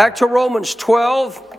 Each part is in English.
Back to Romans 12.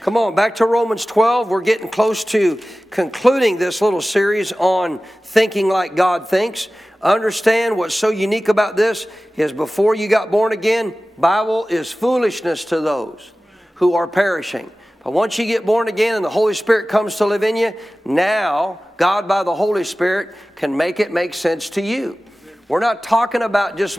Come on, back to Romans 12. We're getting close to concluding this little series on thinking like God thinks. Understand what's so unique about this is before you got born again, Bible is foolishness to those who are perishing. But once you get born again and the Holy Spirit comes to live in you, now God by the Holy Spirit can make it make sense to you. We're not talking about just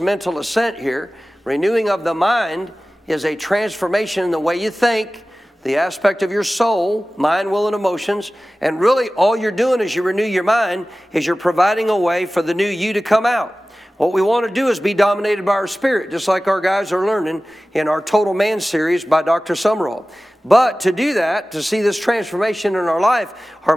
mental assent here. Renewing of the mind is a transformation in the way you think, the aspect of your soul, mind, will, and emotions. And really, all you're doing as you renew your mind is you're providing a way for the new you to come out. What we want to do is be dominated by our spirit, just like our guys are learning in our Total Man series by Dr. Summerall. But to do that, to see this transformation in our life, our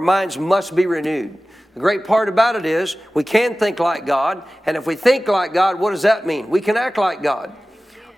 minds must be renewed. The great part about it is we can think like God, and if we think like God, what does that mean? We can act like God.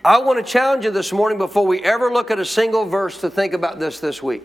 I want to challenge you this morning before we ever look at a single verse to think about this this week.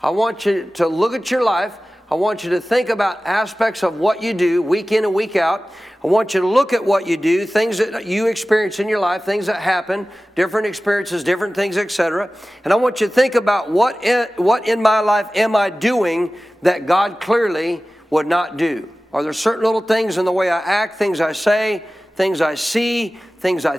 I want you to look at your life. I want you to think about aspects of what you do week in and week out. I want you to look at what you do, things that you experience in your life, things that happen, different experiences, different things, etc. And I want you to think about what in, what in my life am I doing that God clearly would not do? Are there certain little things in the way I act, things I say, things I see, things I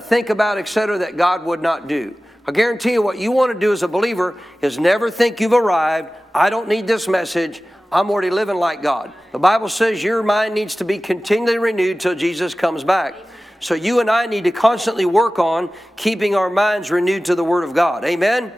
think about, etc., that God would not do. I guarantee you what you want to do as a believer is never think you've arrived. I don't need this message. I'm already living like God. The Bible says your mind needs to be continually renewed till Jesus comes back. So you and I need to constantly work on keeping our minds renewed to the Word of God. Amen?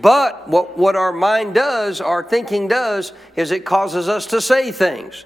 But what, what our mind does, our thinking does, is it causes us to say things.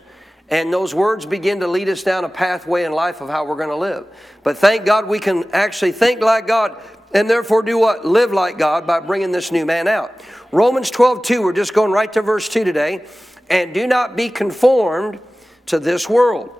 And those words begin to lead us down a pathway in life of how we're going to live. But thank God we can actually think like God and therefore do what? Live like God by bringing this new man out. Romans 12, 2, we're just going right to verse 2 today. And do not be conformed to this world.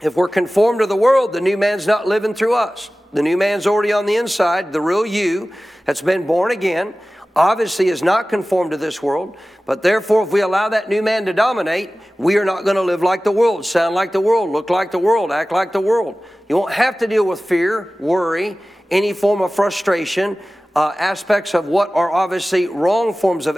If we're conformed to the world, the new man's not living through us. The new man's already on the inside, the real you that's been born again obviously is not conformed to this world, but therefore, if we allow that new man to dominate, we are not going to live like the world, sound like the world, look like the world, act like the world. You won't have to deal with fear, worry, any form of frustration, uh, aspects of what are obviously wrong forms of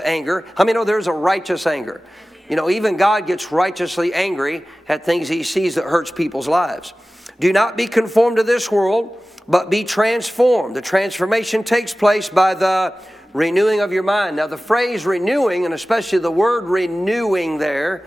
anger. I mean, oh, there's a righteous anger. You know, even God gets righteously angry at things he sees that hurts people's lives. Do not be conformed to this world, but be transformed. The transformation takes place by the renewing of your mind. Now, the phrase renewing, and especially the word renewing there,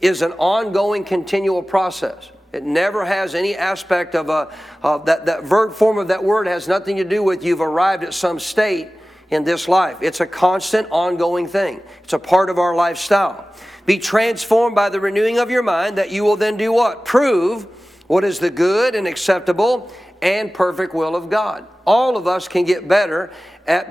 is an ongoing, continual process. It never has any aspect of a of that that verb form of that word has nothing to do with you've arrived at some state in this life. It's a constant, ongoing thing. It's a part of our lifestyle. Be transformed by the renewing of your mind, that you will then do what? Prove what is the good and acceptable and perfect will of God. All of us can get better at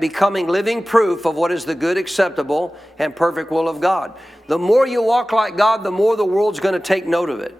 becoming living proof of what is the good, acceptable, and perfect will of God. The more you walk like God, the more the world's going to take note of it.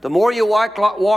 The more you walk,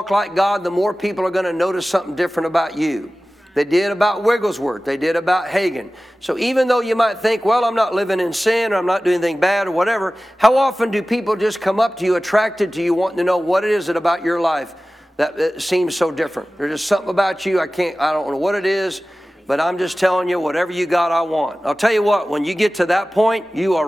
like God, the more people are going to notice something different about you. They did about Wigglesworth. They did about Hagin. So even though you might think, well, I'm not living in sin or I'm not doing anything bad or whatever, how often do people just come up to you, attracted to you, wanting to know what it is it about your life that seems so different? There's just something about you. I can't, I don't know what it is. But I'm just telling you, whatever you got, I want. I'll tell you what, when you get to that point, you are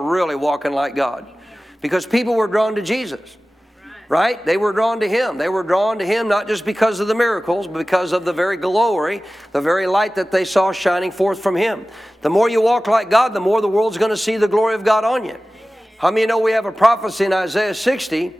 really walking like God. Because people were drawn to Jesus, right? They were drawn to Him. They were drawn to Him not just because of the miracles, but because of the very glory, the very light that they saw shining forth from Him. The more you walk like God, the more the world's going to see the glory of God on you. How many know we have a prophecy in Isaiah 60?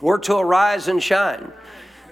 We're to arise and shine.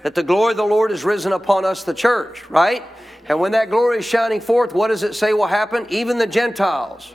That the glory of the Lord is risen upon us, the church, right? And when that glory is shining forth, what does it say will happen? Even the Gentiles,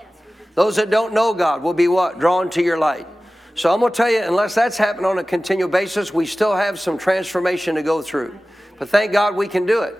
those that don't know God, will be what? Drawn to your light. So I'm going to tell you, unless that's happening on a continual basis, we still have some transformation to go through. But thank God we can do it.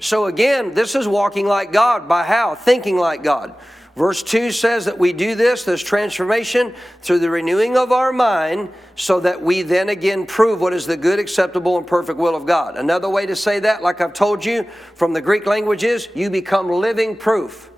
So again, this is walking like God by how? Thinking like God. Verse 2 says that we do this, this transformation, through the renewing of our mind, so that we then again prove what is the good, acceptable, and perfect will of God. Another way to say that, like I've told you from the Greek language, is you become living proof.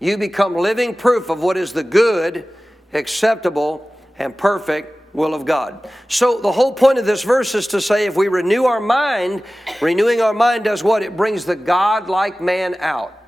You become living proof of what is the good, acceptable, and perfect will of God. So the whole point of this verse is to say if we renew our mind, renewing our mind does what? It brings the God like man out.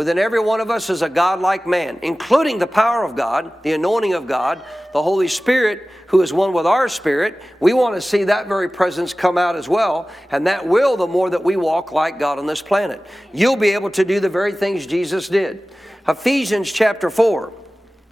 Within every one of us is a God like man, including the power of God, the anointing of God, the Holy Spirit, who is one with our spirit. We want to see that very presence come out as well, and that will the more that we walk like God on this planet. You'll be able to do the very things Jesus did. Ephesians chapter 4.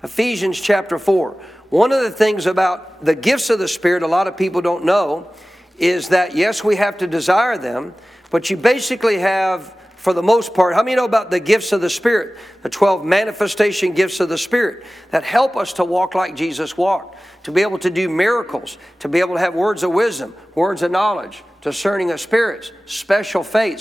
Ephesians chapter 4. One of the things about the gifts of the Spirit, a lot of people don't know, is that yes, we have to desire them, but you basically have for the most part. How many know about the gifts of the Spirit? The 12 manifestation gifts of the Spirit that help us to walk like Jesus walked, to be able to do miracles, to be able to have words of wisdom, words of knowledge, discerning of spirits, special faith,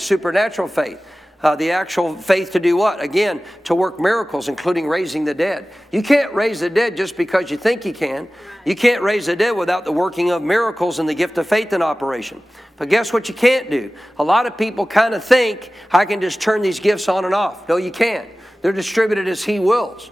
supernatural faith. Uh, the actual faith to do what? Again, to work miracles, including raising the dead. You can't raise the dead just because you think you can. You can't raise the dead without the working of miracles and the gift of faith in operation. But guess what you can't do? A lot of people kind of think, I can just turn these gifts on and off. No, you can't. They're distributed as He wills.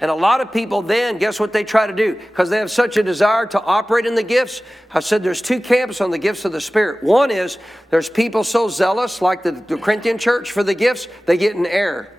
And a lot of people then, guess what they try to do? Because they have such a desire to operate in the gifts. I said there's two camps on the gifts of the Spirit. One is there's people so zealous, like the, the Corinthian church, for the gifts, they get in error.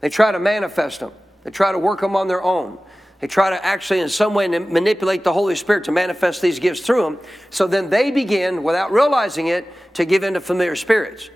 They try to manifest them, they try to work them on their own. They try to actually, in some way, manipulate the Holy Spirit to manifest these gifts through them. So then they begin, without realizing it, to give in to familiar spirits.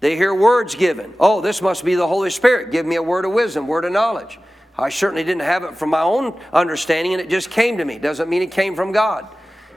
They hear words given. Oh, this must be the Holy Spirit. Give me a word of wisdom, word of knowledge. I certainly didn't have it from my own understanding, and it just came to me. Doesn't mean it came from God.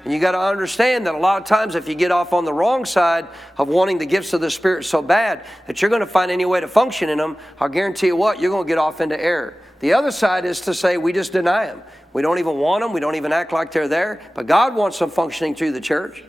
And you got to understand that a lot of times, if you get off on the wrong side of wanting the gifts of the Spirit so bad that you're going to find any way to function in them, I'll guarantee you what, you're going to get off into error. The other side is to say we just deny them. We don't even want them. We don't even act like they're there. But God wants them functioning through the church.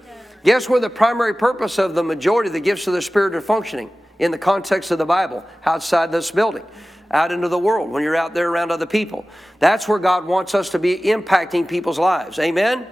Guess where the primary purpose of the majority of the gifts of the Spirit are functioning? In the context of the Bible, outside this building out into the world, when you're out there around other people. That's where God wants us to be impacting people's lives. Amen?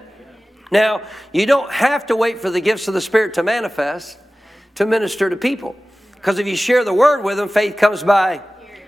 Now, you don't have to wait for the gifts of the Spirit to manifest to minister to people. Because if you share the word with them, faith comes by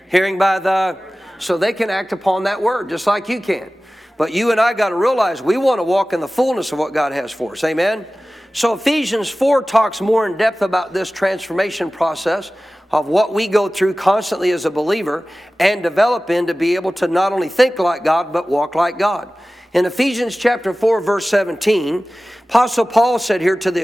hearing by the. So they can act upon that word just like you can. But you and I got to realize we want to walk in the fullness of what God has for us. Amen? So Ephesians 4 talks more in depth about this transformation process of what we go through constantly as a believer and develop in to be able to not only think like God, but walk like God. In Ephesians chapter 4, verse 17, Apostle Paul said here to the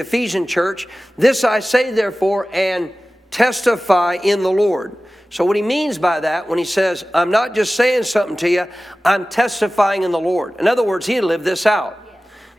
Ephesian church, This I say therefore, and testify in the Lord. So, what he means by that, when he says, I'm not just saying something to you, I'm testifying in the Lord. In other words, he lived this out.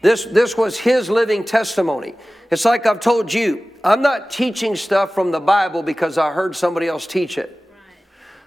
This, this was his living testimony. It's like I've told you, I'm not teaching stuff from the Bible because I heard somebody else teach it.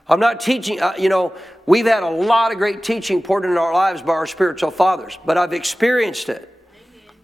I'm not teaching, uh, you know, we've had a lot of great teaching poured into our lives by our spiritual fathers, but I've experienced it.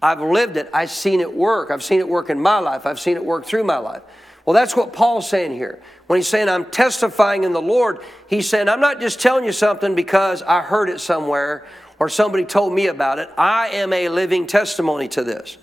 I've lived it. I've seen it work. I've seen it work in my life. I've seen it work through my life. Well, that's what Paul's saying here. When he's saying, I'm testifying in the Lord, he's saying, I'm not just telling you something because I heard it somewhere or somebody told me about it. I am a living testimony to this.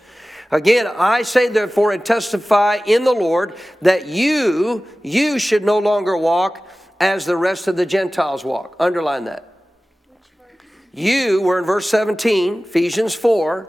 Again, I say therefore and testify in the Lord that you, you should no longer walk as the rest of the Gentiles walk. Underline that. You, we're in verse 17, Ephesians 4.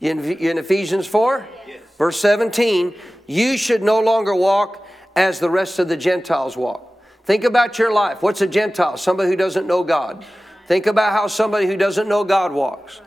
In, in Ephesians 4? Yes. Verse 17, you should no longer walk as the rest of the Gentiles walk. Think about your life. What's a Gentile? Somebody who doesn't know God. Think about how somebody who doesn't know God walks.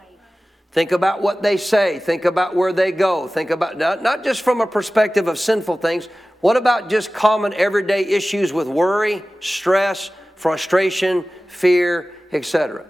Think about what they say. Think about where they go. Think about not, not just from a perspective of sinful things. What about just common everyday issues with worry, stress, frustration, fear, etc.?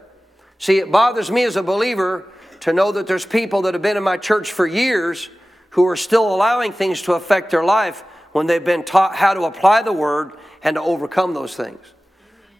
See, it bothers me as a believer to know that there's people that have been in my church for years who are still allowing things to affect their life when they've been taught how to apply the word and to overcome those things.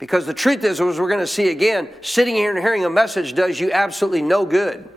Because the truth is, as we're going to see again, sitting here and hearing a message does you absolutely no good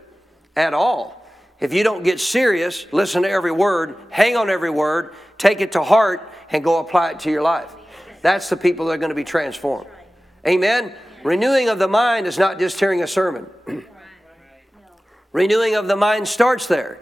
at all. if you don't get serious, listen to every word, hang on every word, take it to heart, and go apply it to your life. That's the people that are going to be transformed. Amen? Renewing of the mind is not just hearing a sermon. Renewing of the mind starts there.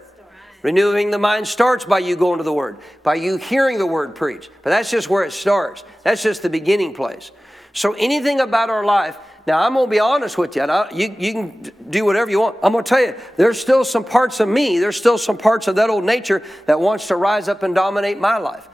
Renewing the mind starts by you going to the Word, by you hearing the Word preached. But that's just where it starts. That's just the beginning place. So anything about our life, now I'm going to be honest with you, and I, you, you can do whatever you want. I'm going to tell you, there's still some parts of me, there's still some parts of that old nature that wants to rise up and dominate my life.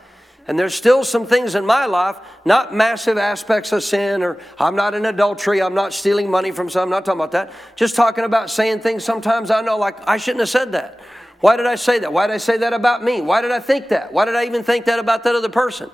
And there's still some things in my life, not massive aspects of sin, or I'm not in adultery, I'm not stealing money from some, I'm not talking about that. Just talking about saying things sometimes I know, like, I shouldn't have said that. Why did I say that? Why did I say that about me? Why did I think that? Why did I even think that about that other person?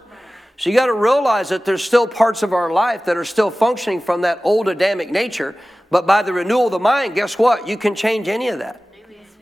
So you got to realize that there's still parts of our life that are still functioning from that old Adamic nature, but by the renewal of the mind, guess what? You can change any of that.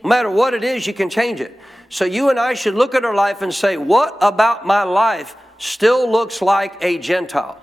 No matter what it is, you can change it. So you and I should look at our life and say, what about my life still looks like a Gentile?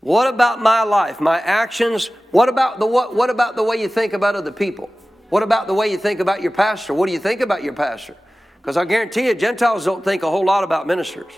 What about my life, my actions? What about the what, what about the way you think about other people? What about the way you think about your pastor? What do you think about your pastor? Because I guarantee you, Gentiles don't think a whole lot about ministers.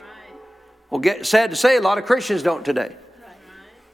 Well, get, sad to say, a lot of Christians don't today.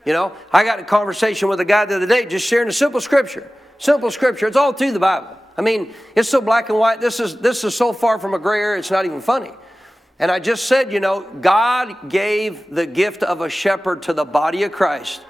You know, I got a conversation with a guy the other day just sharing a simple scripture. Simple scripture. It's all through the Bible. I mean, it's so black and white. This is, this is so far from a gray area, it's not even funny. And I just said, you know, God gave the gift of a shepherd to the body of Christ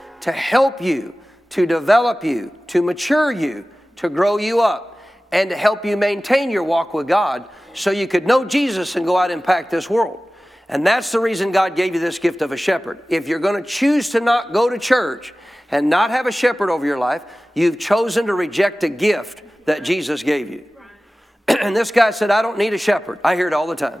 to help you, to develop you, to mature you, to grow you up, and to help you maintain your walk with God so you could know Jesus and go out and impact this world. And that's the reason God gave you this gift of a shepherd. If you're going to choose to not go to church and not have a shepherd over your life, you've chosen to reject a gift that Jesus gave you. and this guy said, I don't need a shepherd. I hear it all the time.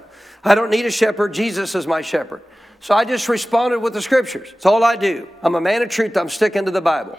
I don't need a shepherd. Jesus is my shepherd. So I just responded with the scriptures. It's all I do. I'm a man of truth. I'm sticking to the Bible.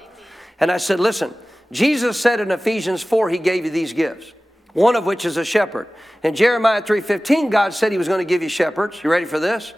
And I said, listen, Jesus said in Ephesians 4, he gave you these gifts, one of which is a shepherd. In Jeremiah 3.15, God said he was going to give you shepherds. You ready for this?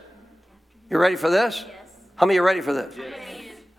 You ready for this? Yes. How many are ready for this? Yes.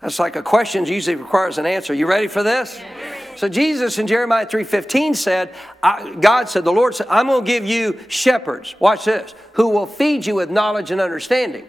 That's like a question usually requires an answer. You ready for this? Yes. So Jesus in Jeremiah 3.15 said, God said, the Lord said, I'm going to give you shepherds, watch this, who will feed you with knowledge and understanding.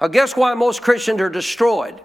Now guess why most Christians are destroyed?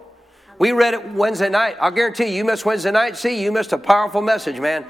We read it Wednesday night. I'll guarantee you, you missed Wednesday night. See, you missed a powerful message, man.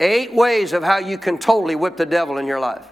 Eight ways of how you can totally whip the devil in your life.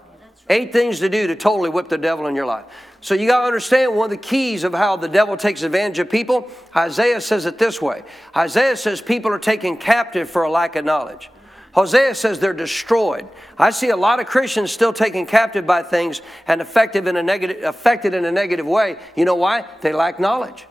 Eight things to do to totally whip the devil in your life. So you got to understand one of the keys of how the devil takes advantage of people. Isaiah says it this way Isaiah says people are taken captive for a lack of knowledge. Hosea says they're destroyed. I see a lot of Christians still taken captive by things and affected in a negative, affected in a negative way. You know why? They lack knowledge.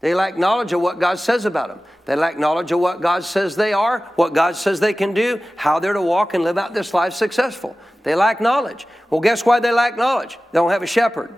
They lack knowledge of what God says about them. They lack knowledge of what God says they are, what God says they can do, how they're to walk and live out this life successful. They lack knowledge. Well, guess why they lack knowledge? They don't have a shepherd.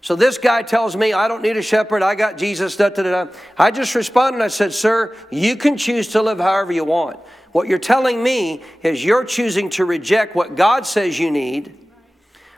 So this guy tells me, I don't need a shepherd. I got Jesus. Da, da, da. I just responded. I said, Sir, you can choose to live however you want. What you're telling me is you're choosing to reject what God says you need.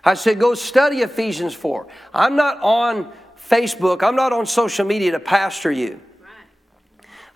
I said, Go study Ephesians 4. I'm not on Facebook, I'm not on social media to pastor you.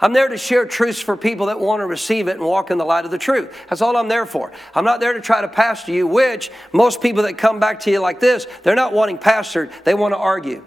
I'm there to share truths for people that want to receive it and walk in the light of the truth. That's all I'm there for. I'm not there to try to pastor you, which most people that come back to you like this, they're not wanting pastored, they want to argue.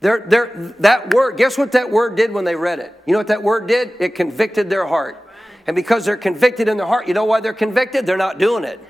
They're, they're, that word, guess what that word did when they read it? You know what that word did? It convicted their heart. And because they're convicted in their heart, you know why they're convicted? They're not doing it.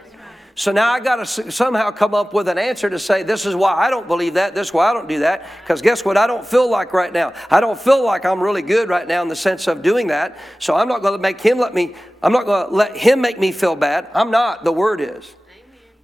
So now I got to somehow come up with an answer to say, this is why I don't believe that, this is why I don't do that. Because guess what? I don't feel like right now. I don't feel like I'm really good right now in the sense of doing that. So I'm not going to make him let me, I'm not going to let him make me feel bad. I'm not. The word is.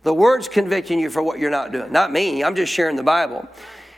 The word's convicting you for what you're not doing. Not me. I'm just sharing the Bible.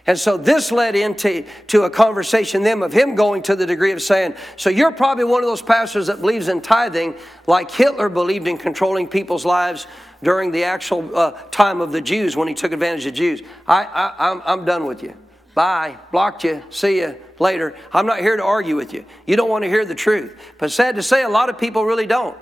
And so this led into to a conversation then of him going to the degree of saying, So you're probably one of those pastors that believes in tithing like Hitler believed in controlling people's lives during the actual uh, time of the Jews when he took advantage of Jews. I, I, I'm, I'm done with you. Bye. Blocked you. See you later. I'm not here to argue with you. You don't want to hear the truth. But sad to say, a lot of people really don't.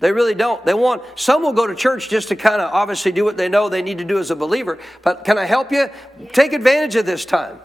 They really don't. They want, some will go to church just to kind of obviously do what they know they need to do as a believer. But can I help you? Take advantage of this time.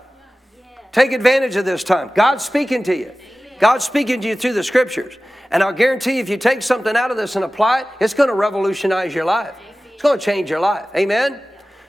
Take advantage of this time. God's speaking to you. God's speaking to you through the scriptures. And I'll guarantee you, if you take something out of this and apply it, it's going to revolutionize your life. It's going to change your life. Amen?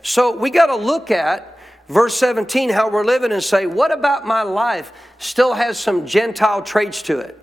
So we got to look at verse 17, how we're living, and say, what about my life still has some Gentile traits to it?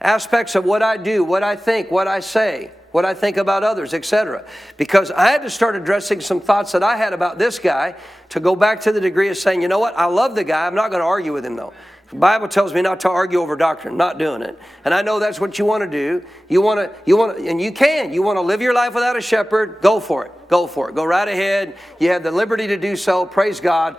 Aspects of what I do, what I think, what I say, what I think about others, etc. Because I had to start addressing some thoughts that I had about this guy to go back to the degree of saying, you know what, I love the guy, I'm not going to argue with him though. The Bible tells me not to argue over doctrine. not doing it. And I know that's what you want to do. You want to, you want to, and you can. You want to live your life without a shepherd, go for it. Go for it. Go right ahead. You have the liberty to do so. Praise God.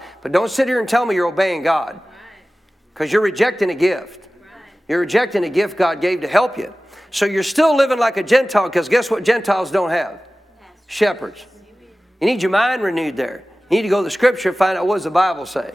But don't sit here and tell me you're obeying God. Because you're rejecting a gift. You're rejecting a gift God gave to help you. So you're still living like a Gentile because guess what Gentiles don't have? Shepherds. You need your mind renewed there. You need to go to the scripture and find out what does the Bible say.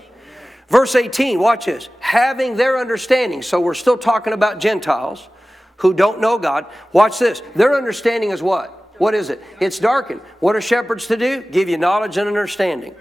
Verse 18, watch this. Having their understanding. So we're still talking about Gentiles who don't know God. Watch this. Their understanding is what? What is it? It's darkened. What are shepherds to do? Give you knowledge and understanding.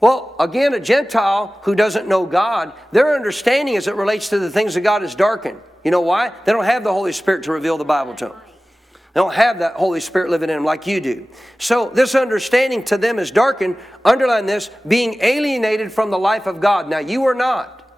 Well, again, a Gentile who doesn't know God, their understanding as it relates to the things of God is darkened. You know why? They don't have the Holy Spirit to reveal the Bible to them. They don't have that Holy Spirit living in them like you do. So this understanding to them is darkened. Underline this being alienated from the life of God. Now, you are not.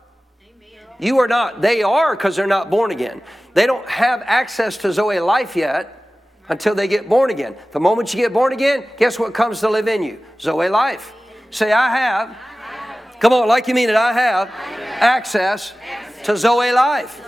Amen. You are not. They are because they're not born again. They don't have access to Zoe life yet until they get born again. The moment you get born again, guess what comes to live in you? Zoe life. Say, I have. Come on, like you mean it, I have access to Zoe life.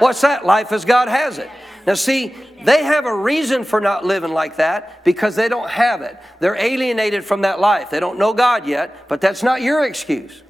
What's that? Life as God has it. Now, see, they have a reason for not living like that because they don't have it. They're alienated from that life. They don't know God yet, but that's not your excuse.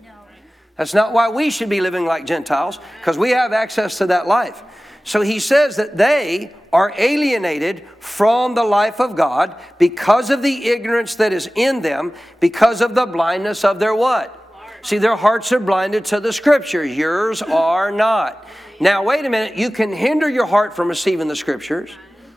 That's not why we should be living like Gentiles because we have access to that life. So he says that they are alienated from the life of God because of the ignorance that is in them, because of the blindness of their what? See, their hearts are blinded to the scriptures. Yours are not. Now, wait a minute. You can hinder your heart from receiving the scriptures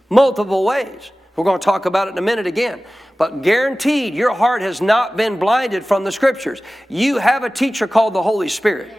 multiple ways. We're going to talk about it in a minute again. But guaranteed, your heart has not been blinded from the scriptures. You have a teacher called the Holy Spirit.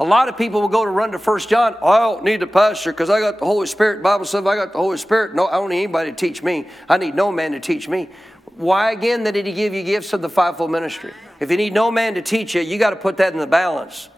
A lot of people will go to run to First John. Oh, I don't need the pastor because I got the Holy Spirit. Bible says I got the Holy Spirit. No, I don't need anybody to teach me. I need no man to teach me. Why again that did he give you gifts of the fivefold ministry? If you need no man to teach you, you got to put that in the balance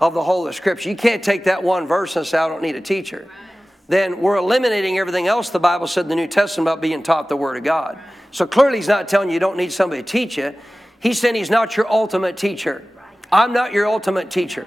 of the whole of Scripture. You can't take that one verse and say, I don't need a teacher. Then we're eliminating everything else the Bible said in the New Testament about being taught the Word of God. So clearly, He's not telling you you don't need somebody to teach you. He's saying He's not your ultimate teacher. I'm not your ultimate teacher.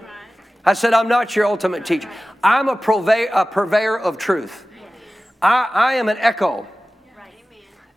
I said, I'm not your ultimate teacher. I'm a, purveyor, a purveyor of truth. I, I am an echo.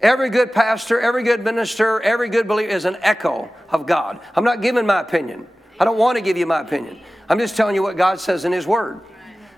Every good pastor, every good minister, every good believer is an echo of God. I'm not giving my opinion. I don't want to give you my opinion. I'm just telling you what God says in His Word.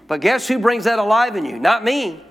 But guess who brings that alive in you? Not me.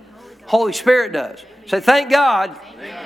Holy Spirit does. Say, thank God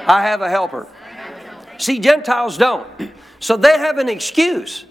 I have a helper. See, Gentiles don't. So they have an excuse.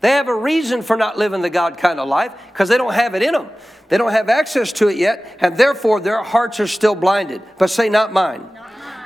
They have a reason for not living the God kind of life because they don't have it in them. They don't have access to it yet, and therefore their hearts are still blinded. But say, not mine.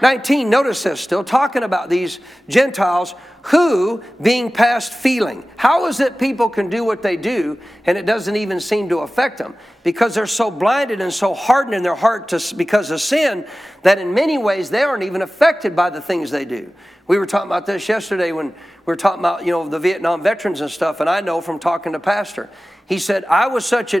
19, notice this, still talking about these Gentiles who, being past feeling, how is it people can do what they do and it doesn't even seem to affect them? Because they're so blinded and so hardened in their heart to, because of sin that in many ways they aren't even affected by the things they do. We were talking about this yesterday when we were talking about, you know, the Vietnam veterans and stuff, and I know from talking to Pastor. He said, I was such a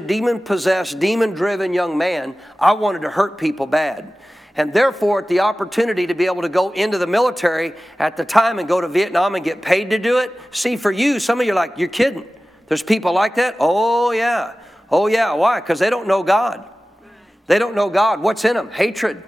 demon possessed, demon driven young man, I wanted to hurt people bad and therefore the opportunity to be able to go into the military at the time and go to Vietnam and get paid to do it. See, for you, some of you are like, you're kidding. There's people like that? Oh, yeah. Oh, yeah. Why? Because they don't know God. They don't know God. What's in them? Hatred.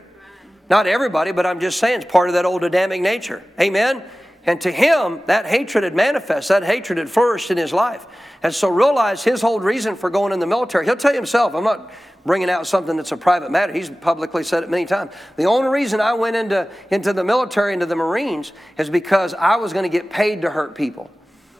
Not everybody, but I'm just saying it's part of that old Adamic nature. Amen? And to him, that hatred had manifested, that hatred had flourished in his life. And so realize his whole reason for going in the military. He'll tell you himself, I'm not bringing out something that's a private matter. He's publicly said it many times. The only reason I went into, into the military, into the Marines, is because I was going to get paid to hurt people.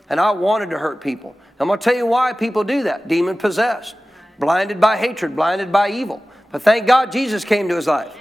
And I wanted to hurt people. I'm going to tell you why people do that demon possessed, blinded by hatred, blinded by evil. But thank God Jesus came to his life.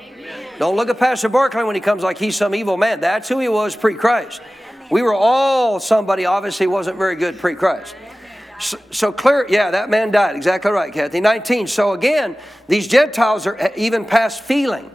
Don't look at Pastor Barclay when he comes like he's some evil man. That's who he was pre Christ. We were all somebody, obviously, wasn't very good pre Christ. So, so clear, yeah, that man died. Exactly right, Kathy. 19. So again, these Gentiles are even past feeling,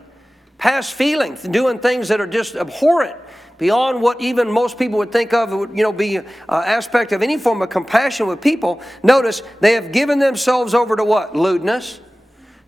past feeling, doing things that are just abhorrent beyond what even most people would think of you know be an aspect of any form of compassion with people notice they have given themselves over to what lewdness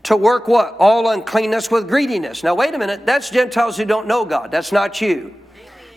to work what all uncleanness with greediness now wait a minute that's gentiles who don't know god that's not you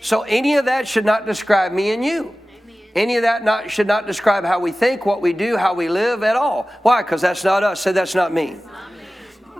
so any of that should not describe me and you any of that not, should not describe how we think what we do how we live at all why because that's not us say that's not me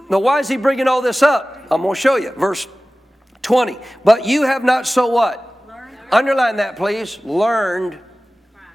now why is he bringing all this up i'm going to show you verse 20. But you have not so what? Learned. Underline that, please. Learned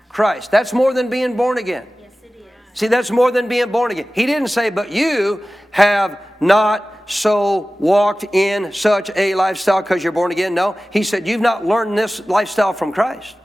Christ. That's more than being born again. Yes, it is. See, that's more than being born again. He didn't say, but you have not so walked in such a lifestyle because you're born again. No, he said, you've not learned this lifestyle from Christ.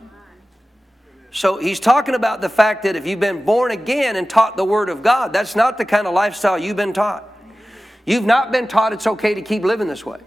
So he's talking about the fact that if you've been born again and taught the Word of God, that's not the kind of lifestyle you've been taught. You've not been taught it's okay to keep living this way.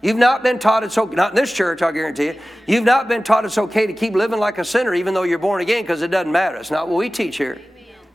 You've not been taught it's okay, not in this church, I'll guarantee you. You've not been taught it's okay to keep living like a sinner even though you're born again because it doesn't matter. It's not what we teach here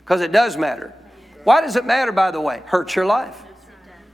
because it does matter. Why does it matter, by the way? Hurts your life.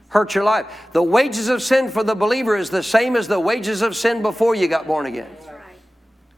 Hurts your life. The wages of sin for the believer is the same as the wages of sin before you got born again.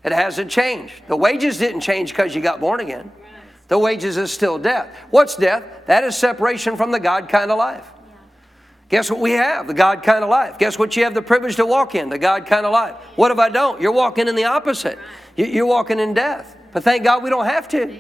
It hasn't changed. The wages didn't change because you got born again. The wages is still death. What's death? That is separation from the God kind of life. Guess what we have? The God kind of life. Guess what you have the privilege to walk in? The God kind of life. What if I don't? You're walking in the opposite. You're walking in death. But thank God we don't have to.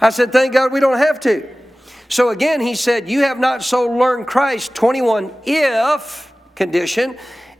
I said, thank God we don't have to. So again, he said, You have not so learned Christ, 21, if, condition,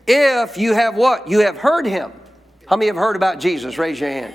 if you have what? You have heard him. How many have heard about Jesus? Raise your hand.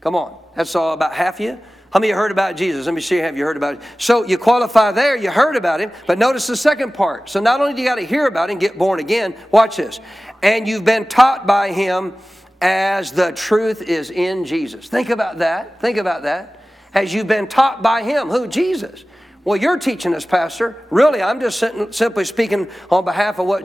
Come on. That's all about half of you. How many have heard about Jesus? Let me see, have you heard about it? So you qualify there, you heard about him, but notice the second part. So not only do you got to hear about him, get born again, watch this. And you've been taught by him as the truth is in Jesus. Think about that. Think about that. As you've been taught by him. Who? Jesus. Well, you're teaching us, Pastor. Really, I'm just simply speaking on behalf of what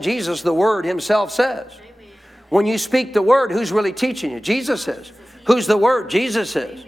Jesus, the Word Himself, says. When you speak the Word, who's really teaching you? Jesus is. Who's the Word? Jesus is.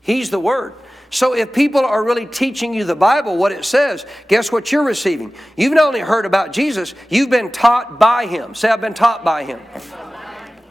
He's the Word. So if people are really teaching you the Bible, what it says, guess what you're receiving? You've not only heard about Jesus, you've been taught by Him. Say, I've been taught by Him.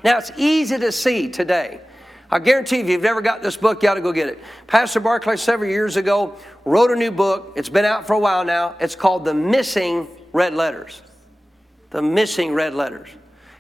Now, it's easy to see today. I guarantee you, if you've never got this book, you ought to go get it. Pastor Barclay, several years ago, wrote a new book. It's been out for a while now. It's called The Missing Red Letters. The Missing Red Letters.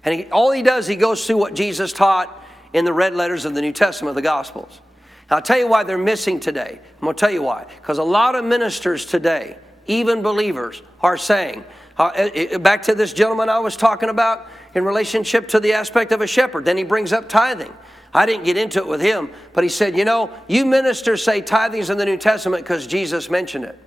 And he, all he does, he goes through what Jesus taught in the red letters of the New Testament, of the Gospels. I'll tell you why they're missing today. I'm going to tell you why. Because a lot of ministers today, even believers, are saying, uh, eh, eh, eh, back to this gentleman I was talking about in relationship to the aspect of a shepherd. Then he brings up tithing. I didn't get into it with him, but he said, You know, you ministers say tithing's in the New Testament because Jesus mentioned it.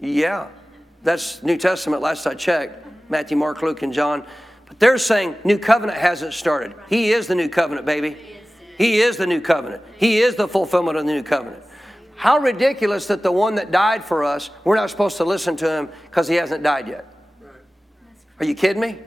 Yeah, that's New Testament last I checked Matthew, Mark, Luke, and John. But they're saying New Covenant hasn't started. He is the New Covenant, baby. He is the new covenant. He is the fulfillment of the new covenant. How ridiculous that the one that died for us, we're not supposed to listen to him because he hasn't died yet. Are you kidding me?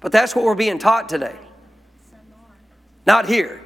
But that's what we're being taught today. Not here.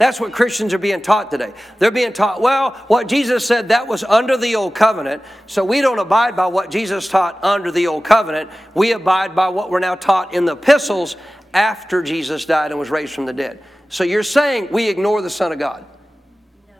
That's what Christians are being taught today. They're being taught, well, what Jesus said, that was under the old covenant. So we don't abide by what Jesus taught under the old covenant. We abide by what we're now taught in the epistles after Jesus died and was raised from the dead. So you're saying we ignore the Son of God? No.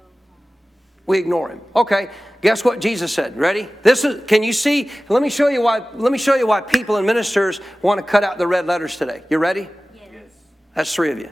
We ignore him. Okay. Guess what Jesus said? Ready? This is can you see? Let me show you why let me show you why people and ministers want to cut out the red letters today. You ready? Yes. That's three of you.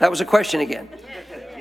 That was a question again.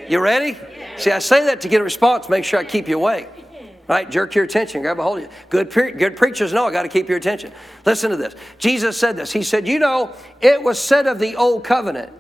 You ready? See, I say that to get a response, make sure I keep you awake. Right? Jerk your attention, grab a hold of you. Good, pre- good preachers know I got to keep your attention. Listen to this. Jesus said this. He said, You know, it was said of the old covenant,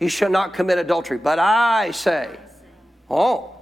you shall not commit adultery. But I say, Oh,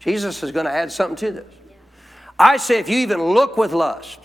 Jesus is going to add something to this. I say, if you even look with lust,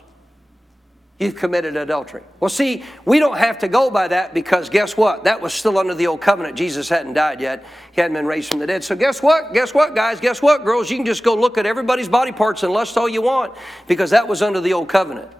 you've committed adultery. Well, see, we don't have to go by that because guess what? That was still under the old covenant. Jesus hadn't died yet, he hadn't been raised from the dead. So, guess what? Guess what, guys? Guess what, girls? You can just go look at everybody's body parts and lust all you want because that was under the old covenant.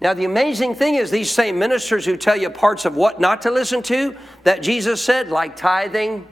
Now, the amazing thing is, these same ministers who tell you parts of what not to listen to that Jesus said, like tithing,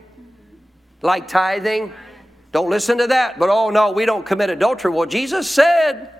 like tithing, Don't listen to that. But oh no, we don't commit adultery. Well, Jesus said,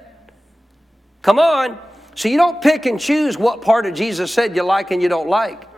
come on. So you don't pick and choose what part of Jesus said you like and you don't like.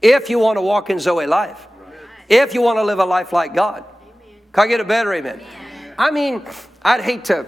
If you want to walk in Zoe life. If you want to live a life like God. Can I get a better amen? I mean, I'd hate to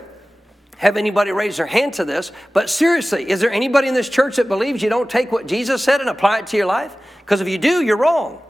have anybody raise their hand to this, but seriously, is there anybody in this church that believes you don't take what Jesus said and apply it to your life? Because if you do, you're wrong.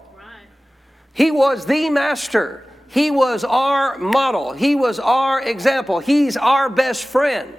He was the master. He was our model. He was our example. He's our best friend.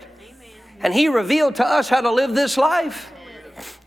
And He revealed to us how to live this life.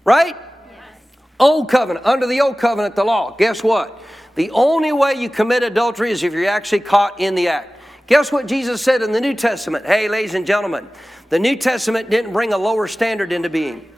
Right? Old covenant, under the old covenant, the law. Guess what? The only way you commit adultery is if you're actually caught in the act. Guess what Jesus said in the New Testament? Hey, ladies and gentlemen, the New Testament didn't bring a lower standard into being.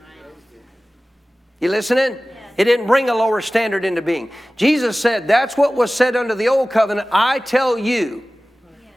You listening? It didn't bring a lower standard into being. Jesus said, That's what was said under the old covenant. I tell you.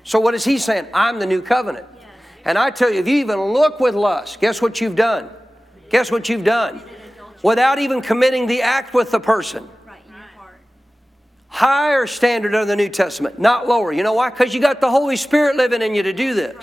So, what is he saying? I'm the new covenant. And I tell you, if you even look with lust, guess what you've done? Guess what you've done? Without even committing the act with the person. Higher standard under the New Testament, not lower. You know why? Because you got the Holy Spirit living in you to do this.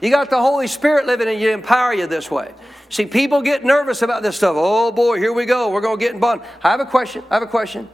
You got the Holy Spirit living in you to empower you this way. See, people get nervous about this stuff. Oh boy, here we go. We're going to get in bond. I have a question. I have a question.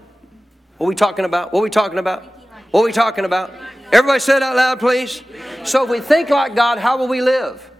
What are we talking about? What are we talking about? What are we talking about? Everybody say it out loud, please. So if we think like God, how will we live?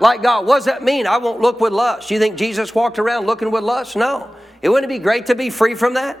Like God. What does that mean? I won't look with lust. You think Jesus walked around looking with lust? No. It wouldn't be great to be free from that?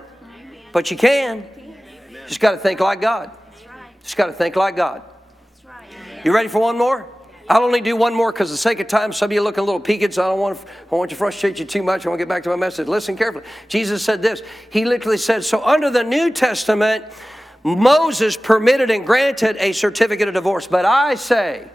But you can. Just got to think like God. Just got to think like God. You ready for one more? I'll only do one more because, the sake of time, some of you looking a little peaked, so I don't want to, I want to frustrate you too much. I want to get back to my message. Listen carefully. Jesus said this. He literally said, So under the New Testament, Moses permitted and granted a certificate of divorce. But I say,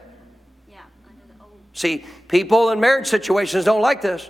see, people in marriage situations don't like this,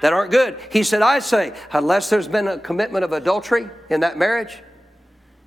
that aren't good. He said, I say, unless there's been a commitment of adultery in that marriage,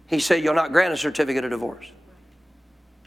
he said, you'll not grant a certificate of divorce.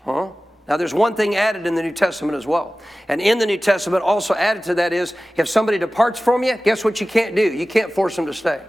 Huh? Now, there's one thing added in the New Testament as well. And in the New Testament, also added to that is if somebody departs from you, guess what you can't do? You can't force them to stay.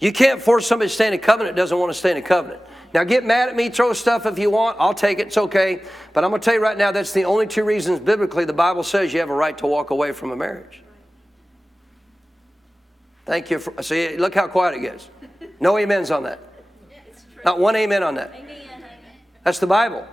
You can't force somebody to stay in a covenant that doesn't want to stay in a covenant. Now, get mad at me, throw stuff if you want. I'll take it. It's okay. But I'm going to tell you right now, that's the only two reasons biblically the Bible says you have a right to walk away from a marriage. Thank you. For, see, look how quiet it gets. No amens on that. Not one amen on that. That's the Bible.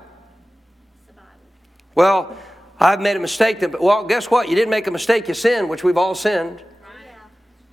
Well, I've made a mistake. Then, but well, guess what? You didn't make a mistake. You sinned, which we've all sinned.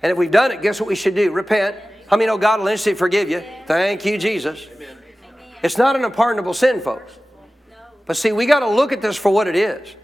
And if we've done it, guess what we should do? Repent. How many know God will instantly forgive you? Thank you, Jesus. It's not an unpardonable sin, folks. But see, we got to look at this for what it is.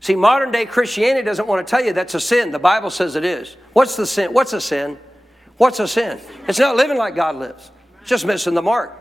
See, modern day Christianity doesn't want to tell you that's a sin. The Bible says it is. What's the sin? What's a sin? What's a sin? It's not living like God lives. It's just missing the mark.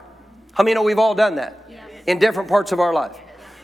How many know we've all done that in different parts of our life?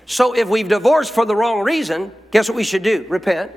So if we've divorced for the wrong reason, guess what we should do? Repent.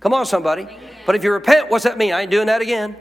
Come on, somebody. But if you repent, what's that mean? I ain't doing that again.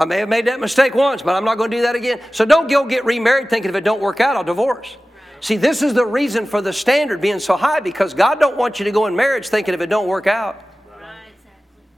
I may have made that mistake once, but I'm not going to do that again. So don't go get remarried thinking if it don't work out, I'll divorce. See, this is the reason for the standard being so high because God don't want you to go in marriage thinking if it don't work out.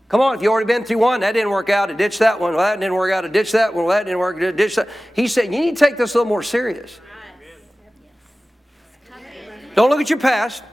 Come on, if you already been through one, that didn't work out, I ditch that one, well, that didn't work out, I ditch that one, well, that didn't work, I ditch that. He said, you need to take this a little more serious. Don't look at your past.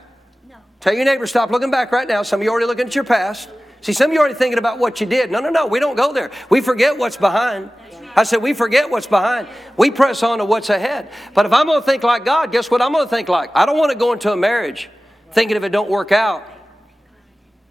Tell your neighbor, stop looking back right now. Some of you are already looking at your past. See, some of you are already thinking about what you did. No, no, no. We don't go there. We forget what's behind. I said, we forget what's behind. We press on to what's ahead. But if I'm going to think like God, guess what I'm going to think like? I don't want to go into a marriage thinking if it don't work out.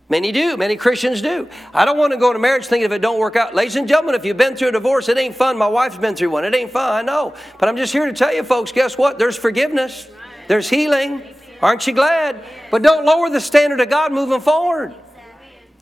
Many do. Many Christians do. I don't want to go to marriage thinking if it don't work out. Ladies and gentlemen, if you've been through a divorce, it ain't fun. My wife's been through one. It ain't fun. I know. But I'm just here to tell you, folks, guess what? There's forgiveness. There's healing. Aren't you glad? But don't lower the standard of God moving forward.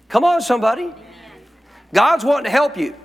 Come on, somebody. God's wanting to help you.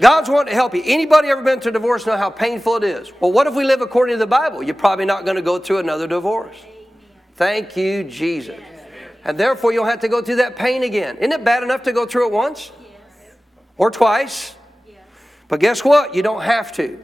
God's wanting to help you. Anybody ever been through divorce know how painful it is? Well, what if we live according to the Bible? You're probably not going to go through another divorce. Thank you, Jesus. And therefore, you'll have to go through that pain again. Isn't it bad enough to go through it once? Or twice? But guess what? You don't have to.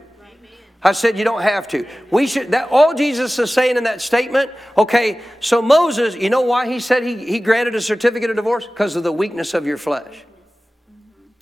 I said you don't have to. We should that all Jesus is saying in that statement, okay, so Moses, you know why he said he, he granted a certificate of divorce? Because of the weakness of your flesh.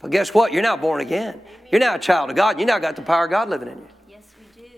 But guess what? You're now born again. You're now a child of God. You now got the power of God living in you. Yes, we do.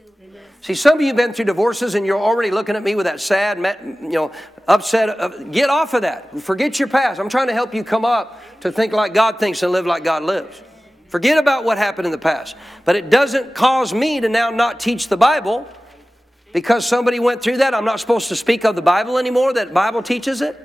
See, some of you have been through divorces and you're already looking at me with that sad, you know, upset. Get off of that. Forget your past. I'm trying to help you come up to think like God thinks and live like God lives. Forget about what happened in the past. But it doesn't cause me to now not teach the Bible because somebody went through that. I'm not supposed to speak of the Bible anymore, that Bible teaches it.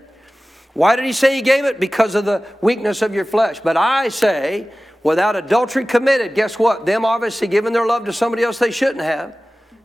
Why did he say he gave it? Because of the weakness of your flesh. But I say, without adultery committed, guess what? Them obviously giving their love to somebody else they shouldn't have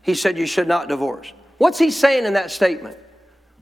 he said you should not divorce. What's he saying in that statement?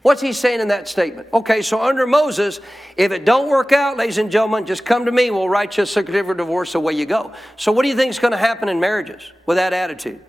What's he saying in that statement? Okay, so under Moses, if it don't work out, ladies and gentlemen, just come to me. We'll write you a certificate of divorce. Away you go. So, what do you think is going to happen in marriages with that attitude?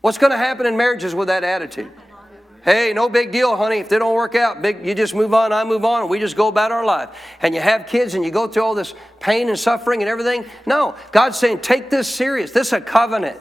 What's going to happen in marriages with that attitude? Hey, no big deal, honey. If they don't work out, big, you just move on, I move on, and we just go about our life. And you have kids and you go through all this pain and suffering and everything. No, God's saying, take this serious. This is a covenant.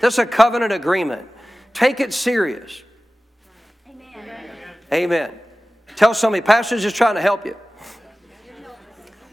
This is a covenant agreement. Take it serious. Amen. Tell somebody, Pastor's just trying to help you.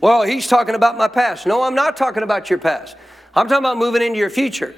Well, he's talking about my past. No, I'm not talking about your past. I'm talking about moving into your future.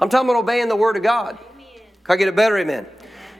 I'm talking about obeying the Word of God. Can I get a better amen?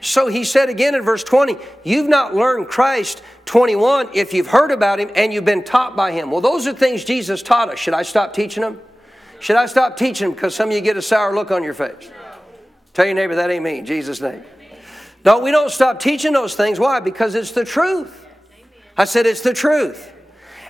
So he said again in verse 20, You've not learned Christ 21 if you've heard about him and you've been taught by him. Well, those are things Jesus taught us. Should I stop teaching them? Should I stop teaching them because some of you get a sour look on your face? Tell your neighbor that ain't me in Jesus' name. No, we don't stop teaching those things. Why? Because it's the truth. I said it's the truth.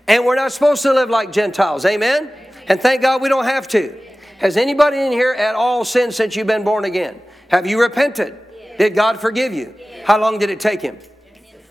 And we're not supposed to live like Gentiles. Amen? And thank God we don't have to. Has anybody in here at all sinned since you've been born again? Have you repented? Did God forgive you? How long did it take Him?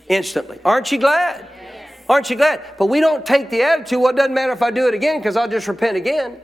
Instantly. Aren't you glad? Aren't you glad? But we don't take the attitude, well, it doesn't matter if I do it again because I'll just repent again.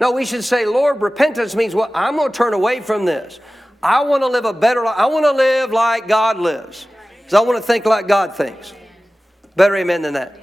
No, we should say, Lord, repentance means what? I'm going to turn away from this. I want to live a better life. I want to live like God lives. Because I want to think like God thinks. Better amen than that.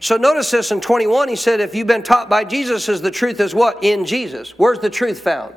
So notice this in 21, he said, if you've been taught by Jesus, is the truth is what? In Jesus. Where's the truth found?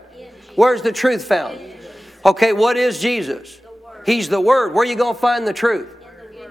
Where's the truth found? Okay, what is Jesus? He's the Word. Where are you going to find the truth?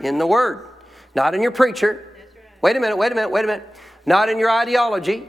In the Word. Not in your preacher. Wait a minute, wait a minute, wait a minute. Not in your ideology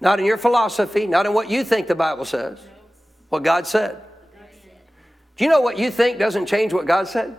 not in your philosophy, not in what you think the Bible says, what God said. Do you know what you think doesn't change what God said?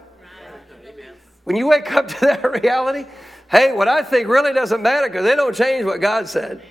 When you wake up to that reality, hey, what I think really doesn't matter because they don't change what God said.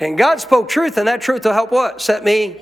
And God spoke truth, and that truth will help what? Set me.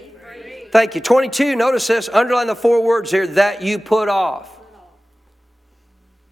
Thank you. 22, notice this, underline the four words here that you put off.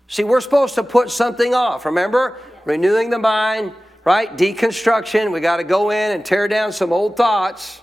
See, we're supposed to put something off. Remember? Renewing the mind, right? Deconstruction. We got to go in and tear down some old thoughts,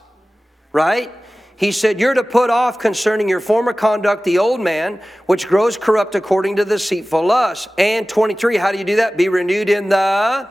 right? He said, You're to put off concerning your former conduct the old man, which grows corrupt according to the deceitful lust. And 23, how do you do that? Be renewed in the,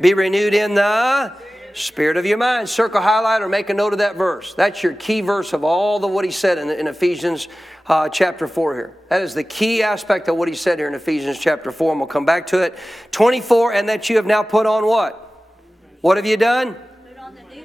be renewed in the spirit of your mind. Circle, highlight, or make a note of that verse. That's your key verse of all the what he said in, in Ephesians uh, chapter 4 here. That is the key aspect of what he said here in Ephesians chapter 4, and we'll come back to it. 24, and that you have now put on what? What have you done?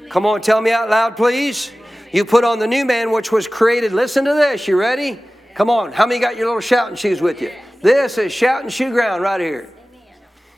Come on, tell me out loud, please. You put on the new man which was created. Listen to this. You ready? Come on. How many got your little shouting shoes with you? This is shouting shoe ground right here.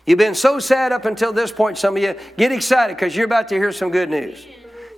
You've been so sad up until this point, some of you. Get excited because you're about to hear some good news.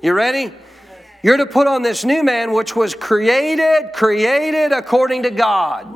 You ready? You're to put on this new man, which was created, created according to God.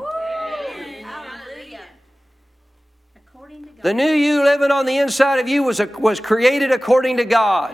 The new you living on the inside of you was, a, was created according to God.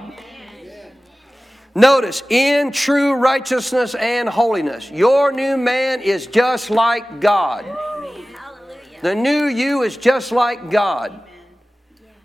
Notice, in true righteousness and holiness. Your new man is just like God. The new you is just like God.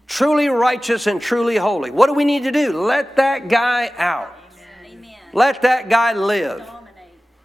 Truly righteous and truly holy. What do we need to do? Let that guy out. Let that guy live.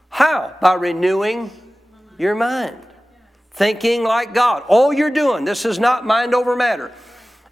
How? By renewing your mind. Thinking like God. All you're doing, this is not mind over matter.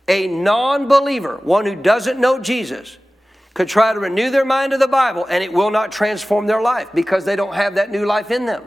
A non believer, one who doesn't know Jesus, could try to renew their mind to the Bible and it will not transform their life because they don't have that new life in them.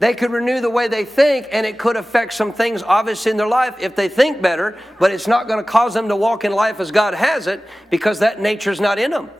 They could renew the way they think, and it could affect some things obviously in their life if they think better, but it's not going to cause them to walk in life as God has it because that nature's not in them.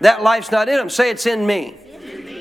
That life's not in them. Say it's in me.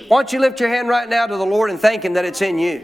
Why don't you lift your hand right now to the Lord and thank Him that it's in you?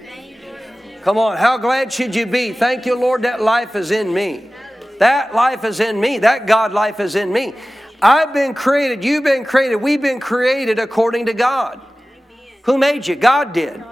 Come on, how glad should you be? Thank you, Lord, that life is in me. That life is in me. That God life is in me. I've been created, you've been created, we've been created according to God. Who made you? God did.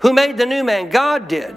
Who made the new man? God did.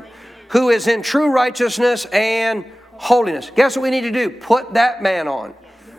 Who is in true righteousness and holiness. Guess what we need to do? Put that man on.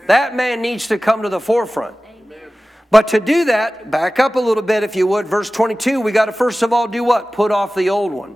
That man needs to come to the forefront. But to do that, back up a little bit if you would. Verse 22, we got to first of all do what? Put off the old one.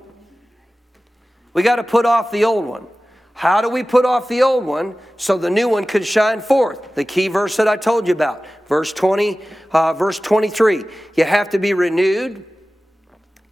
We got to put off the old one. How do we put off the old one so the new one could shine forth? The key verse that I told you about, verse 20, uh, verse 23. You have to be renewed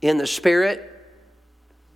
in the spirit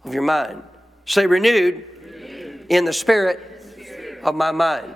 of your mind. Say renewed, renewed. in the spirit, the spirit of my mind.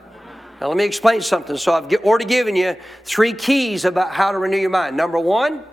Now, let me explain something. So, I've already given you three keys about how to renew your mind. Number one,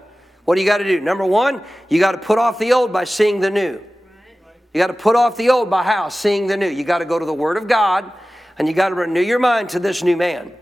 what do you got to do? Number one, you got to put off the old by seeing the new. You got to put off the old by how? Seeing the new. You got to go to the Word of God and you got to renew your mind to this new man.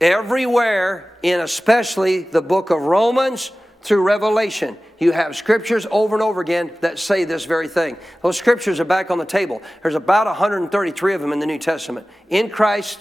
Everywhere, in especially the book of Romans through Revelation, you have scriptures over and over again that say this very thing. Those scriptures are back on the table. There's about 133 of them in the New Testament. In Christ,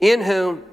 in whom,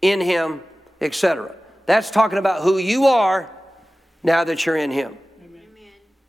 in him, etc. That's talking about who you are now that you're in him.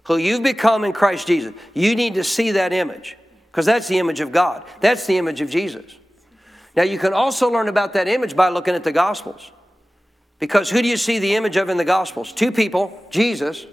Who you've become in Christ Jesus. You need to see that image because that's the image of God. That's the image of Jesus. Now, you can also learn about that image by looking at the Gospels. Because who do you see the image of in the Gospels? Two people, Jesus,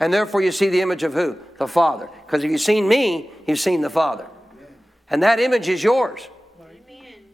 and therefore you see the image of who? The Father. Because if you've seen me, you've seen the Father. And that image is yours.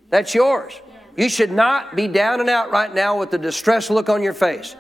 That's yours. You should not be down and out right now with the distressed look on your face.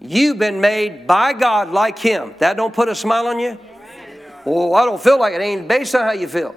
You've been made by God like Him. That don't put a smile on you? Well, I don't feel like it. it ain't based on how you feel.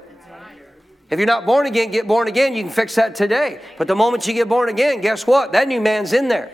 If you're not born again, get born again. You can fix that today. But the moment you get born again, guess what? That new man's in there.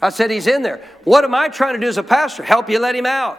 I said, He's in there. What am I trying to do as a pastor? Help you let Him out.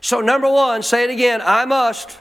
So, number one, say it again I must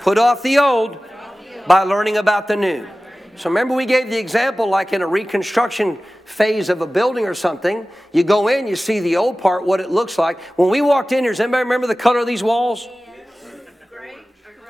put off the old by learning about the new. So, remember, we gave the example like in a reconstruction phase of a building or something. You go in, you see the old part, what it looks like. When we walked in here, does anybody remember the color of these walls?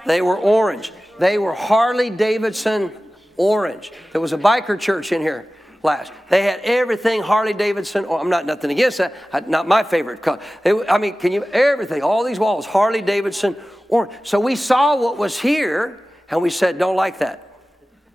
They were orange. They were Harley Davidson orange. There was a biker church in here last. They had everything Harley Davidson. Oh, I'm not nothing against that. Not my favorite color. I mean, can you everything? All these walls, Harley Davidson. Or so we saw what was here, and we said, "Don't like that.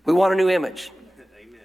We want a new image.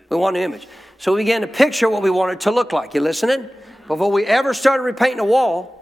We want a new image." So we began to picture what we wanted to look like. You listening? Before we ever started repainting a wall,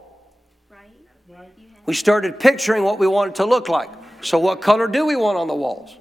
we started picturing what we wanted to look like. So, what color do we want on the walls?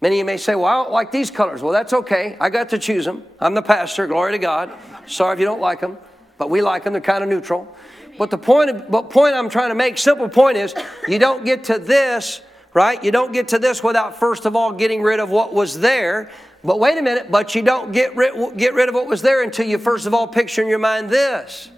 Many of you may say, Well, I don't like these colors. Well, that's okay. I got to choose them. I'm the pastor. Glory to God. Sorry if you don't like them, but we like them. They're kind of neutral. But the point, but point I'm trying to make, simple point is, you don't get to this, right? You don't get to this without first of all getting rid of what was there. But wait a minute, but you don't get rid, get rid of what was there until you first of all picture in your mind this.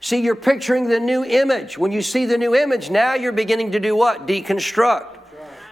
See, you're picturing the new image. When you see the new image, now you're beginning to do what? Deconstruct.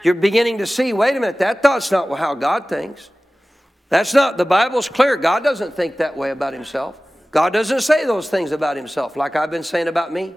You're beginning to see, wait a minute, that thought's not how God thinks. That's not, the Bible's clear. God doesn't think that way about himself. God doesn't say those things about himself like I've been saying about me.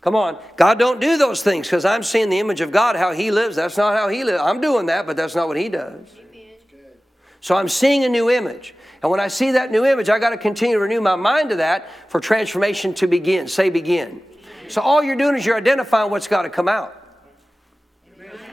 Come on. God don't do those things because I'm seeing the image of God, how he lives. That's not how he lives. I'm doing that, but that's not what he does. So I'm seeing a new image. And when I see that new image, I got to continue to renew my mind to that for transformation to begin. Say begin. So all you're doing is you're identifying what's got to come out.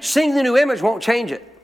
Seeing the new image won't change it.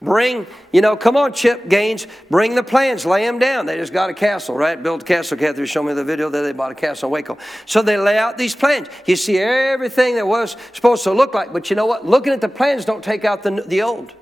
Bring, you know, come on, Chip Gaines, bring the plans, lay them down. They just got a castle, right? Built a castle. Kathy showed me the video that they bought a castle in Waco. So they lay out these plans. You see everything that was supposed to look like, but you know what? Looking at the plans don't take out the, the old.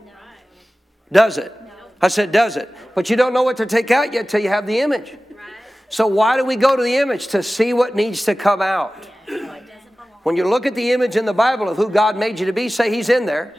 Does it? I said, does it? But you don't know what to take out yet till you have the image. So why do we go to the image? To see what needs to come out. When you look at the image in the Bible of who God made you to be, say He's in there.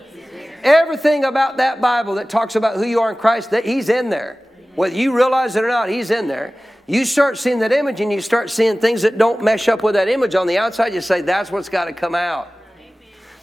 Everything about that Bible that talks about who you are in Christ, that He's in there. Whether you realize it or not, He's in there. You start seeing that image and you start seeing things that don't mesh up with that image on the outside, you say, that's what's got to come out.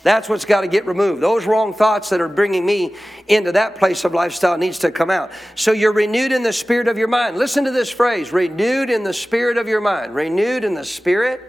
That's what's got to get removed. Those wrong thoughts that are bringing me into that place of lifestyle needs to come out. So you're renewed in the spirit of your mind. Listen to this phrase renewed in the spirit of your mind. Renewed in the spirit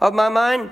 of my mind.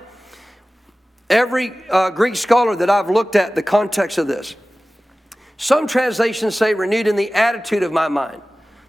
Every uh, Greek scholar that I've looked at the context of this, some translations say renewed in the attitude of my mind.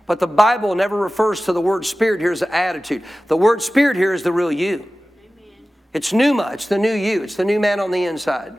But the Bible never refers to the word spirit here as an attitude. The word spirit here is the real you. It's pneuma, it's the new you, it's the new man on the inside.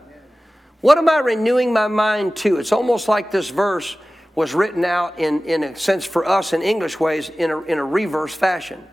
What am I renewing my mind to? It's almost like this verse was written out in, in a sense for us in English ways in a, in a reverse fashion.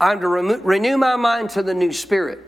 I'm to renew my mind to the new spirit.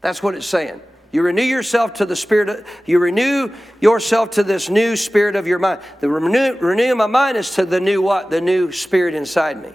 That's what it's saying. You renew yourself to the spirit, Of, you renew yourself to this new spirit of your mind. The renew, renewing my mind is to the new what? The new spirit inside me.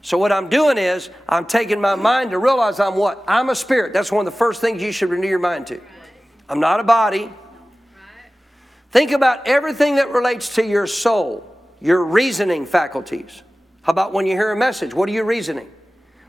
So what I'm doing is I'm taking my mind to realize I'm what? I'm a spirit. That's one of the first things you should renew your mind to. I'm not a body. Think about everything that relates to your soul, your reasoning faculties. How about when you hear a message? What are you reasoning?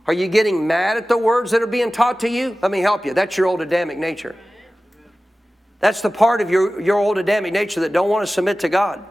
Are you getting mad at the words that are being taught to you? Let me help you. That's your old Adamic nature. That's the part of your, your old Adamic nature that don't want to submit to God.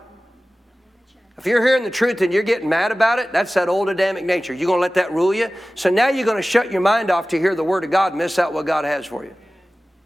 If you're hearing the truth and you're getting mad about it, that's that old Adamic nature. You're going to let that rule you? So now you're going to shut your mind off to hear the Word of God and miss out what God has for you.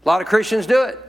A lot of Christians do it.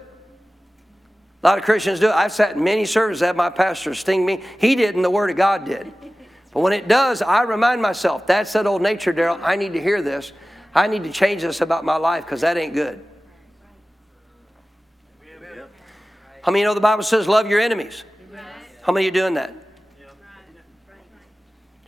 A lot of Christians do it. I've sat in many services, had my pastor sting me. He didn't, the Word of God did. But when it does, I remind myself, that's that old nature, Daryl. I need to hear this. I need to change this about my life because that ain't good. How many you know the Bible says love your enemies? How many of you doing that?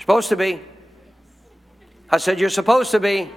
Supposed to be. I said you're supposed to be.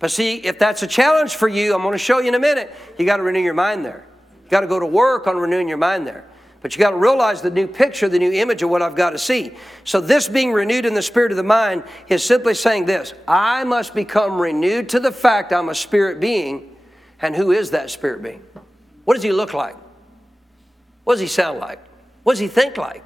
But see, if that's a challenge for you, I'm going to show you in a minute, you got to renew your mind there. You got to go to work on renewing your mind there. But you got to realize the new picture, the new image of what I've got to see. So, this being renewed in the spirit of the mind is simply saying this I must become renewed to the fact I'm a spirit being. And who is that spirit being? What does he look like? What does he sound like? What does he think like?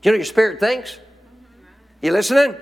Do you know your spirit thinks? You listening?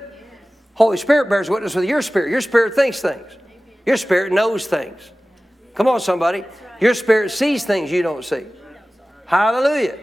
Holy Spirit bears witness with your spirit. Your spirit thinks things. Your spirit knows things. Come on, somebody. Your spirit sees things you don't see. Hallelujah.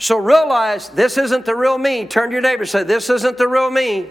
So realize this isn't the real me. Turn to your neighbor and say, This isn't the real me.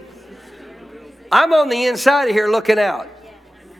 I'm on the inside of here looking out.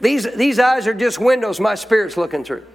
These, these eyes are just windows my spirit's looking through.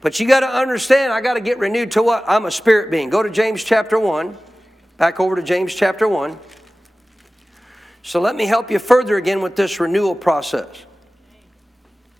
But you got to understand, I got to get renewed to what? I'm a spirit being. Go to James chapter 1. Back over to James chapter 1. So let me help you further again with this renewal process.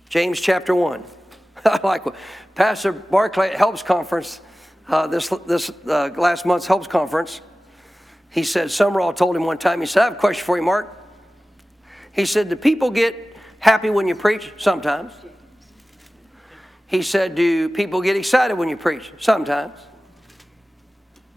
James chapter 1. I like what Pastor Barclay at Helps Conference uh, this, this uh, last month's Helps Conference, he said, Sumrall told him one time, he said, I have a question for you, Mark. He said, Do people get happy when you preach? Sometimes. He said, Do people get excited when you preach? Sometimes.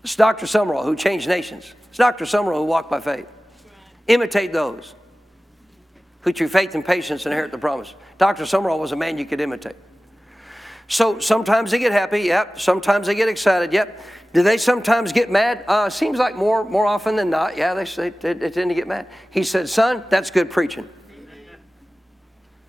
It's Dr. Sumrall who changed nations. It's Dr. Sumrall who walked by faith. Imitate those who through faith and patience inherit the promise. Dr. Sumrall was a man you could imitate. So sometimes they get happy, yep. Sometimes they get excited, yep. Do they sometimes get mad? Uh, seems like more, more often than not, yeah, they, they, they tend to get mad. He said, Son, that's good preaching.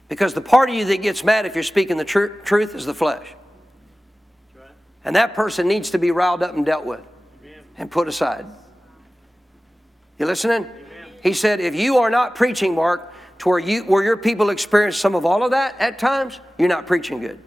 Because the part of you that gets mad if you're speaking the tr- truth is the flesh. And that person needs to be riled up and dealt with and put aside. You listening? He said, if you are not preaching, Mark, to where, you, where your people experience some of all of that at times, you're not preaching good.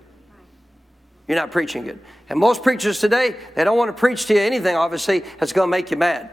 You're not preaching good. And most preachers today, they don't want to preach to you anything, obviously, that's going to make you mad.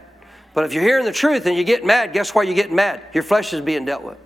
But if you're hearing the truth and you get mad, guess why you're getting mad? Your flesh is being dealt with.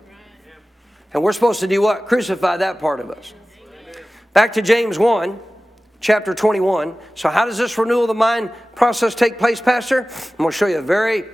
And we're supposed to do what? Crucify that part of us. Back to James 1, chapter 21. So, how does this renewal of the mind process take place, Pastor? I'm going to show you a very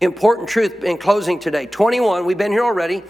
important truth in closing today. 21, we've been here already.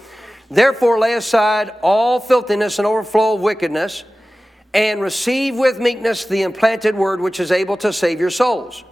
Therefore, lay aside all filthiness and overflow of wickedness and receive with meekness the implanted word which is able to save your souls.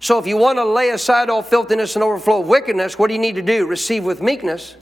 So, if you want to lay aside all filthiness and overflow of wickedness, what do you need to do? Receive with meekness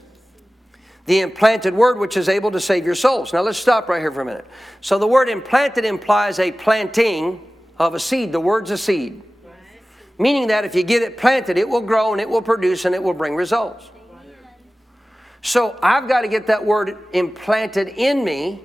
the implanted word which is able to save your souls. Now, let's stop right here for a minute. So, the word implanted implies a planting of a seed. The word's a seed. Meaning that if you get it planted, it will grow and it will produce and it will bring results. So, I've got to get that word implanted in me.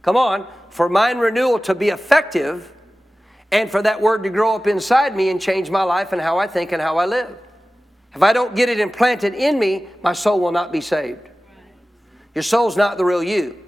Come on, for mind renewal to be effective and for that word to grow up inside me and change my life and how I think and how I live. If I don't get it implanted in me, my soul will not be saved. Your soul's not the real you.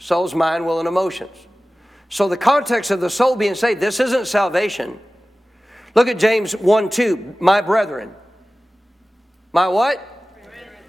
Soul's mind, will, and emotions. So the context of the soul being saved, this isn't salvation. Look at James 1 2. My brethren. My what?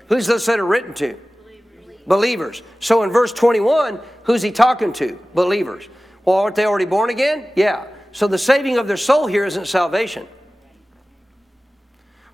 Who's this letter written to? Believers. Believers. So in verse 21, who's he talking to? Believers. Well, aren't they already born again? Yeah. So the saving of their soul here isn't salvation.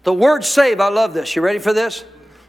The word save, I love this. You ready for this?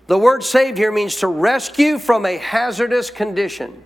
The word saved here means to rescue from a hazardous condition.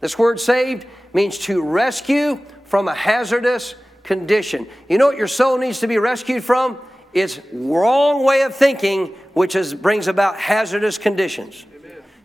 This word saved means to rescue from a hazardous condition. You know what your soul needs to be rescued from? It's wrong way of thinking, which is, brings about hazardous conditions.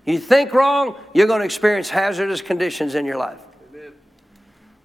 Amen. You think wrong, you're going to experience hazardous conditions in your life. Amen.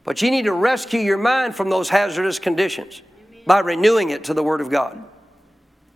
But you need to rescue your mind from those hazardous conditions Amen. by renewing it to the Word of God.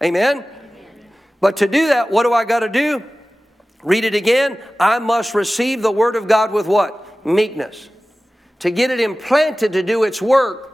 Amen? But to do that, what do I got to do? Read it again. I must receive the Word of God with what? Meekness. To get it implanted to do its work,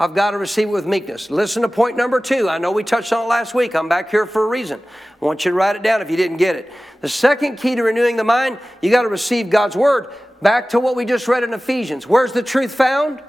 I've got to receive it with meekness. Listen to point number two. I know we touched on it last week. I'm back here for a reason. I want you to write it down if you didn't get it. The second key to renewing the mind, you got to receive God's word. Back to what we just read in Ephesians. Where's the truth found?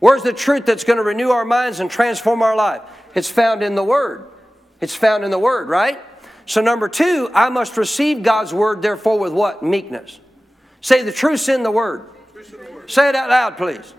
Where's the truth that's going to renew our minds and transform our life? It's found in the word. It's found in the word, right? So, number two, I must receive God's word, therefore, with what? Meekness. Say the truth's in the word. Say it out loud, please.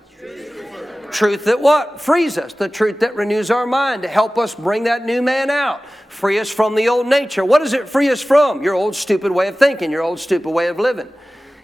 Truth that what? Frees us. The truth that renews our mind to help us bring that new man out. Free us from the old nature. What does it free us from? Your old stupid way of thinking, your old stupid way of living.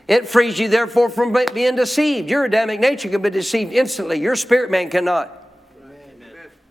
It frees you, therefore, from being deceived. Your Adamic nature can be deceived instantly. Your spirit man cannot.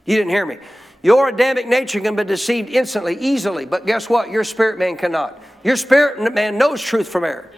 You didn't hear me. Your Adamic nature can be deceived instantly, easily, but guess what? Your spirit man cannot. Your spirit man knows truth from error.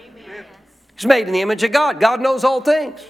He's made in the image of God. God knows all things.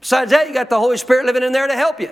Besides that, you got the Holy Spirit living in there to help you.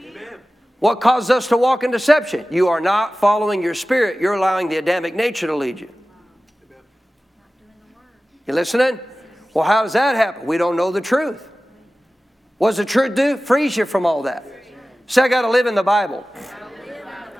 Amen. What causes us to walk in deception? You are not following your spirit, you're allowing the Adamic nature to lead you. You listening? Well, how does that happen? We don't know the truth. What does the truth do? Frees you from all that. Say, I got to live in the Bible.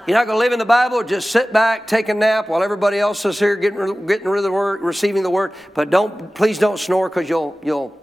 You're not going to live in the Bible, just sit back, take a nap while everybody else is here getting, getting rid of the word, receiving the word. But don't, please don't snore because you'll, you'll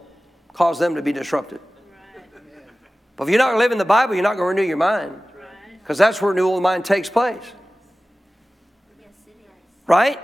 cause them to be disrupted. But if you're not going to live in the Bible, you're not going to renew your mind. Because that's where renewal of mind takes place. Right?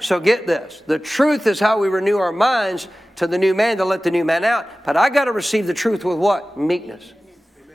So get this. The truth is how we renew our minds to the new man to let the new man out. But I got to receive the truth with what? Meekness.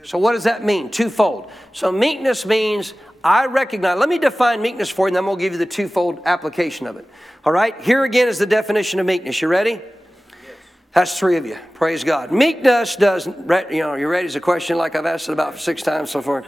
So what does that mean? Twofold. So meekness means I recognize, let me define meekness for you, and then we'll give you the twofold application of it. All right? Here again is the definition of meekness. You ready? That's three of you. Praise God. Meekness does, you know, you ready? Is a question like I've asked it about six times so far.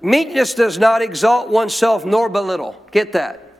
Meekness does not exalt oneself nor belittle. Get that.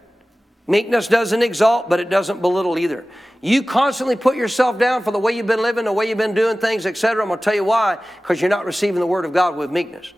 Meekness doesn't exalt, but it doesn't belittle either. You constantly put yourself down for the way you've been living, the way you've been doing things, etc. I'm going to tell you why. Because you're not receiving the Word of God with meekness.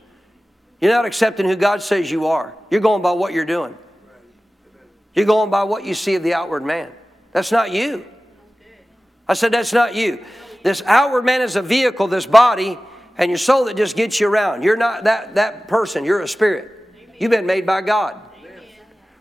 You're not accepting who God says you are. You're going by what you're doing. You're going by what you see of the outward man. That's not you. I said, That's not you. This outward man is a vehicle, this body, and your soul that just gets you around. You're not that, that person, you're a spirit. You've been made by God.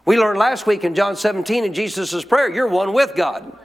We learned last week in John 17 in Jesus' prayer, you're one with God.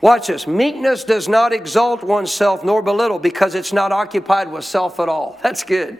Watch this. Meekness does not exalt oneself nor belittle because it's not occupied with self at all. That's good.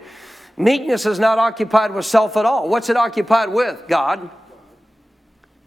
Meekness is not occupied with self at all. What's it occupied with? God.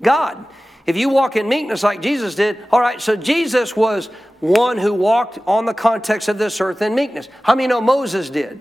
God. If you walk in meekness like Jesus did, all right, so Jesus was one who walked on the context of this earth in meekness. How many know Moses did?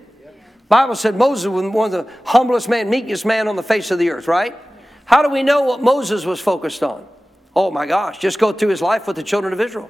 Bible said Moses was one of the humblest man, meekest man on the face of the earth, right? How do we know what Moses was focused on? Oh my gosh, just go through his life with the children of Israel.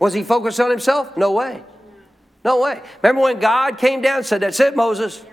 Was he focused on himself? No way. No way. Remember when God came down and said, That's it, Moses.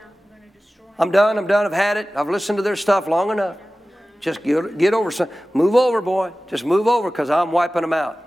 I'm done, I'm done, I've had it. I've listened to their stuff long enough. Just get, get over some. Move over, boy. Just move over because I'm wiping them out.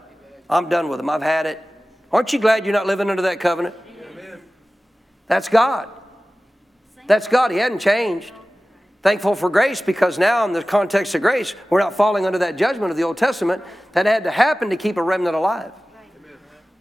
I'm done with them. I've had it. Aren't you glad you're not living under that covenant? That's God. That's God. He hadn't changed. Thankful for grace because now, in the context of grace, we're not falling under that judgment of the Old Testament that had to happen to keep a remnant alive.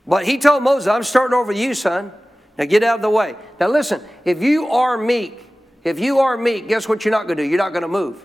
But he told Moses, I'm starting over with you, son. Now get out of the way. Now listen, if you are meek, if you are meek, guess what you're not going to do? You're not going to move.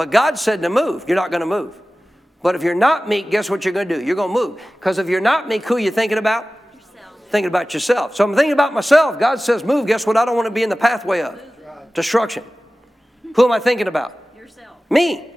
But God said to move. You're not going to move. But if you're not meek, guess what you're going to do? You're going to move. Because if you're not meek, who are you thinking about? Yourself. Thinking about yourself. So I'm thinking about myself. God says, move. Guess what? I don't want to be in the pathway of destruction. Who am I thinking about? Yourself. Me.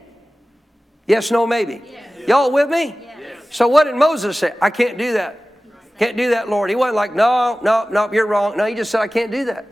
Yes, no, maybe. Y'all with me? Yes. So what did Moses say? I can't do that. Can't do that, Lord. He wasn't like, no, no, no, you're wrong. No, he just said, I can't do that.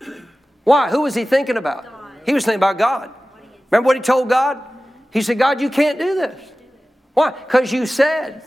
Why? Who was he thinking about? He was thinking about God. Remember what he told God? He said, God, you can't do this. Why? Because you said.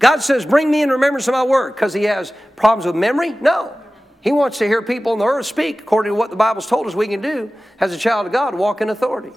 God says, bring me in remembrance of my word because he has problems with memory? No. He wants to hear people on the earth speak according to what the Bible's told us we can do as a child of God, walk in authority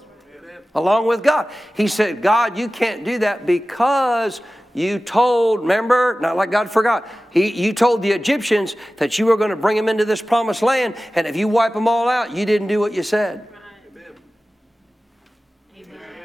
along with God. He said, God, you can't do that because you told, remember, not like God forgot. He, you told the Egyptians that you were going to bring them into this promised land, and if you wipe them all out, you didn't do what you said.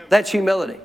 That's humility.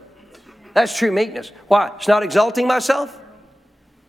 That's true meekness. Why? It's not exalting myself.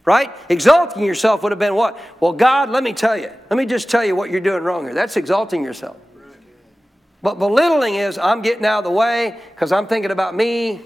Right? Exalting yourself would have been what? Well, God, let me tell you. Let me just tell you what you're doing wrong here. That's exalting yourself. But belittling is I'm getting out of the way because I'm thinking about me.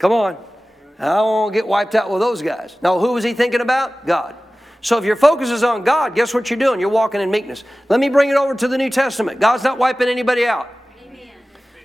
Come on. I won't get wiped out with those guys. Now, who was he thinking about? God. So if your focus is on God, guess what you're doing? You're walking in meekness. Let me bring it over to the New Testament. God's not wiping anybody out. Amen.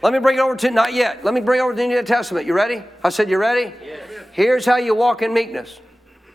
Let me bring it over to, not yet. Let me bring it over to the New Testament. You ready? I said, You ready? Yes. Here's how you walk in meekness.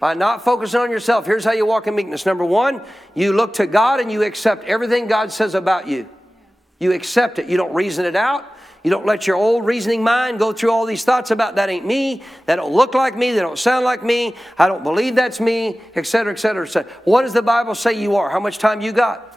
By not focusing on yourself, here's how you walk in meekness. Number one, you look to God and you accept everything God says about you. You accept it. You don't reason it out. You don't let your old reasoning mind go through all these thoughts about that ain't me, that don't look like me, that don't sound like me, I don't believe that's me, etc., etc., etc. What does the Bible say you are? How much time you got?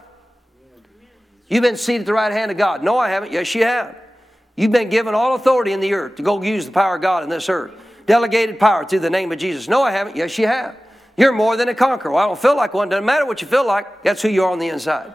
You've been seated at the right hand of God. No, I haven't. Yes, you have. You've been given all authority in the earth to go use the power of God in this earth. Delegated power through the name of Jesus. No, I haven't. Yes, you have. You're more than a conqueror. Well, I don't feel like one. Doesn't matter what you feel like. That's who you are on the inside.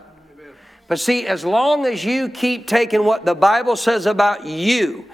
But see, as long as you keep taking what the Bible says about you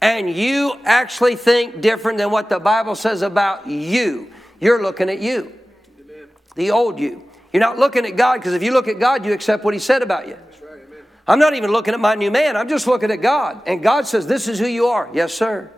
and you actually think different than what the Bible says about you, you're looking at you, the old you. You're not looking at God because if you look at God, you accept what He said about you. I'm not even looking at my new man. I'm just looking at God. And God says, This is who you are. Yes, sir.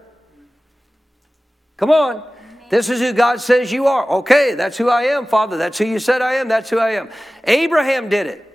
Come on. This is who God says you are. Okay, that's who I am, Father. That's who you said I am. That's who I am. Abraham did it.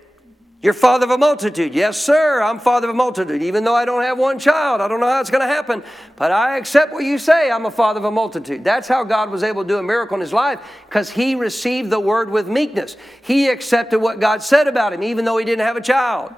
You're father of a multitude. Yes, sir, I'm father of a multitude. Even though I don't have one child, I don't know how it's going to happen, but I accept what you say. I'm a father of a multitude. That's how God was able to do a miracle in his life because he received the word with meekness. He accepted what God said about him, even though he didn't have a child.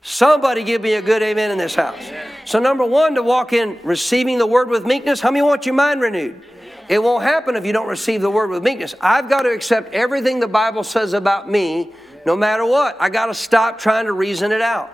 Somebody give me a good amen in this house. So, number one, to walk in receiving the word with meekness, how many want your mind renewed? It won't happen if you don't receive the word with meekness. I've got to accept everything the Bible says about me no matter what. I got to stop trying to reason it out.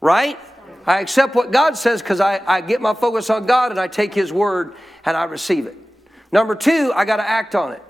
Right? I accept what God says because I, I get my focus on God and I take His word and I receive it. Number two, I got to act on it.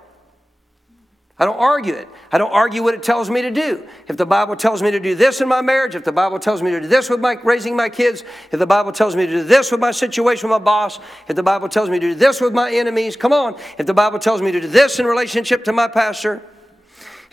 I don't argue it. I don't argue what it tells me to do. If the Bible tells me to do this in my marriage, if the Bible tells me to do this with my raising my kids, if the Bible tells me to do this with my situation with my boss, if the Bible tells me to do this with my enemies, come on. If the Bible tells me to do this in relationship to my pastor,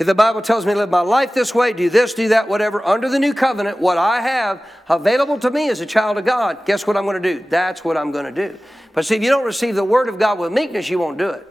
if the Bible tells me to live my life this way, do this, do that, whatever, under the new covenant, what I have available to me as a child of God, guess what I'm going to do? That's what I'm going to do. But see, if you don't receive the word of God with meekness, you won't do it.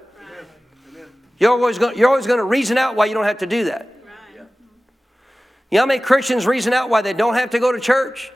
You're always, going, you're always going to reason out why you don't have to do that. You know how many Christians reason out why they don't have to go to church?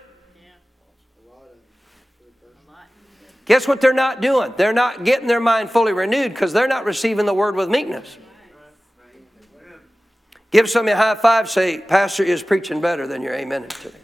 Guess what they're not doing? They're not getting their mind fully renewed because they're not receiving the word with meekness. Give somebody a high five, say, Pastor is preaching better than your amen to today.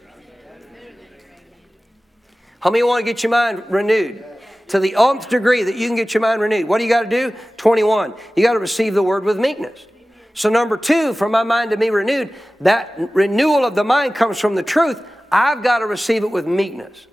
How many want to get your mind renewed? To the nth degree that you can get your mind renewed. What do you got to do? 21. You got to receive the word with meekness. So, number two, for my mind to be renewed, that renewal of the mind comes from the truth. I've got to receive it with meekness.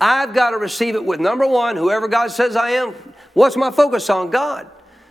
I've got to receive it with number one, whoever God says I am. What's my focus on? God.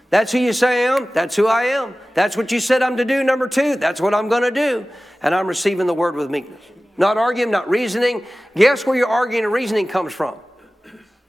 That's who you say I am. That's who I am. That's what you said I'm to do. Number two, that's what I'm going to do. And I'm receiving the word with meekness. Not arguing, not reasoning. Guess where your arguing and reasoning comes from?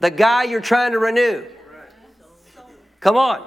The guy you're trying to renew. Come on.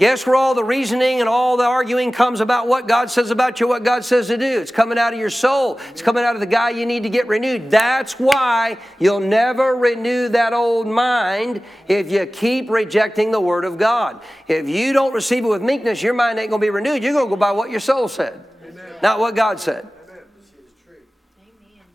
Guess where all the reasoning and all the arguing comes about what God says about you, what God says to do? It's coming out of your soul. It's coming out of the guy you need to get renewed. That's why you'll never renew that old mind if you keep rejecting the Word of God. If you don't receive it with meekness, your mind ain't going to be renewed. You're going to go by what your soul said, Amen. not what God said. Amen.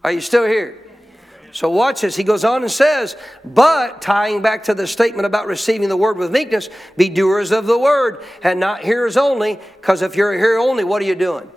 Are you still here? So watch this. He goes on and says, but tying back to the statement about receiving the word with meekness, be doers of the word and not hearers only, because if you're a hearer only, what are you doing?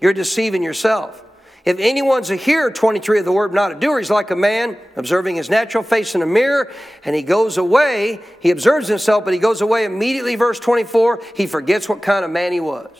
You're deceiving yourself. If anyone's a hearer, 23 of the word, not a doer, he's like a man observing his natural face in a mirror, and he goes away. He observes himself, but he goes away immediately, verse 24. He forgets what kind of man he was.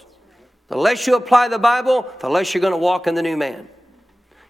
The less you apply the Bible, the less you're going to walk in the new man.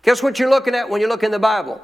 Guess what you're looking at when you look in the Bible?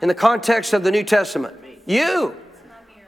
In the context of the New Testament? You.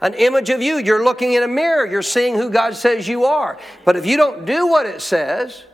An image of you. You're looking in a mirror. You're seeing who God says you are. But if you don't do what it says,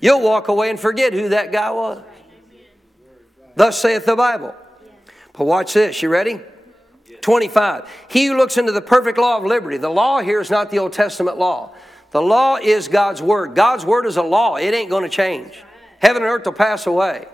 you'll walk away and forget who that guy was. Thus saith the Bible. But watch this. You ready? 25. He who looks into the perfect law of liberty. The law here is not the Old Testament law. The law is God's word. God's word is a law. It ain't going to change. Heaven and earth will pass away.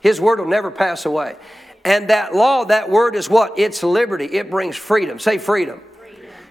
His word will never pass away. And that law, that word is what? It's liberty. It brings freedom. Say freedom.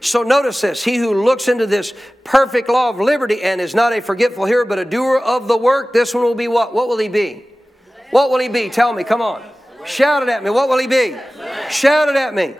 So notice this. He who looks into this perfect law of liberty and is not a forgetful hearer, but a doer of the work, this one will be what? What will he be? What will he be? Tell me. Come on. Shout it at me. What will he be? Shout it at me.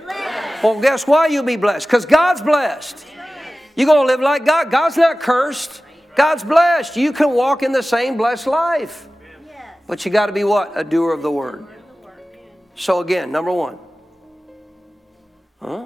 Well, guess why you'll be blessed? Because God's blessed. You're going to live like God. God's not cursed. God's blessed. You can walk in the same blessed life. But you got to be what? A doer of the word. So again, number one. Huh?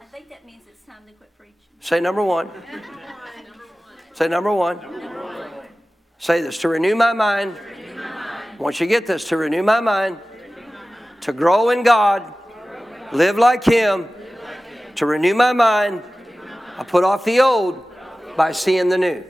I think that means it's time to quit preaching. Say number one. Say number one. Say this to renew my mind. Once you get this, to renew my mind, to grow in God, live like Him, to renew my mind, I put off the old by seeing the new.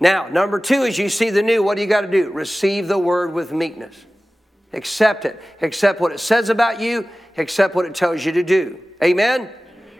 Now, number two, is you see the new, what do you got to do? Receive the word with meekness. Accept it. Accept what it says about you. Accept what it tells you to do. Amen?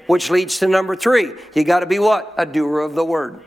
Which leads to number three. You got to be what? A doer of the word.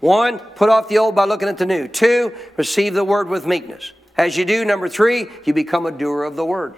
One, put off the old by looking at the new. Two, receive the word with meekness. As you do, number three, you become a doer of the word.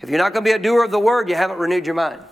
If you're not going to be a doer of the word, you haven't renewed your mind.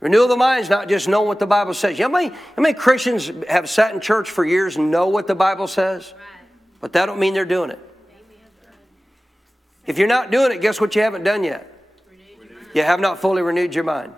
Renewal of the mind is not just knowing what the Bible says. You know how many, how many Christians have sat in church for years and know what the Bible says? But that don't mean they're doing it. If you're not doing it, guess what you haven't done yet? You have not fully renewed your mind.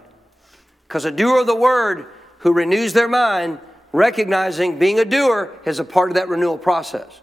Because a doer of the word who renews their mind, recognizing being a doer is a part of that renewal process.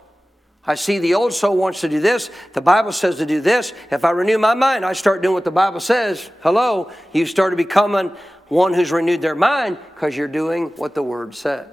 I see the old soul wants to do this. The Bible says to do this. If I renew my mind, I start doing what the Bible says. Hello, you start started becoming one who's renewed their mind because you're doing what the Word says.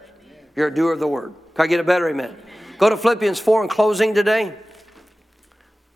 You're a doer of the Word. Can I get a better amen? Go to Philippians 4 in closing today.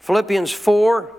Philippians 4.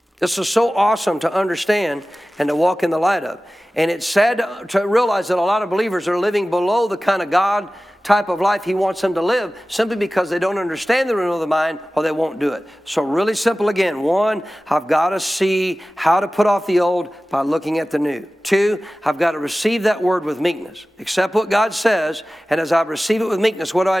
This is so awesome to understand and to walk in the light of. And it's sad to realize that a lot of believers are living below the kind of God type of life He wants them to live simply because they don't understand the renewal of the mind or they won't do it. So, really simple again. One, I've got to see how to put off the old by looking at the new. Two, I've got to receive that word with meekness. Accept what God says, and as I receive it with meekness, what do I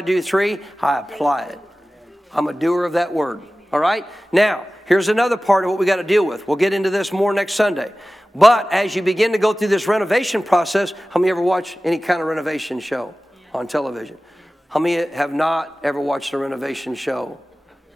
do? Three, I apply it. I'm a doer of that word. All right? Now, here's another part of what we got to deal with. We'll get into this more next Sunday. But as you begin to go through this renovation process, how many ever watch any kind of renovation show? On television. How many have not ever watched a renovation show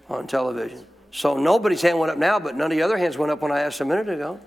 on television? So nobody's hand went up now, but none of the other hands went up when I asked a minute ago.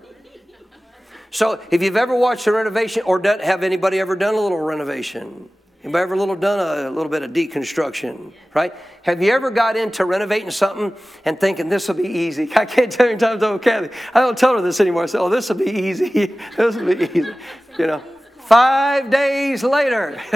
So if you've ever watched a renovation or done, have anybody ever done a little renovation? Anybody ever little done a little bit of deconstruction, right? Have you ever got into renovating something and thinking this will be easy? I can't tell you times over Kathy. I don't tell her this anymore. I oh, this will be easy. this will be easy. You know. Five days later.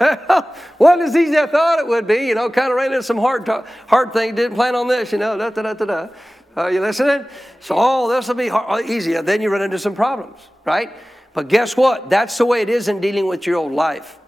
well, wasn't as easy as I thought it would be. You know, kind of ran into some hard, hard things. Didn't plan on this. You know, da da da da da. Are you listening? So, oh, this will be hard, uh, easier. Then you run into some problems, right? But guess what? That's the way it is in dealing with your old life.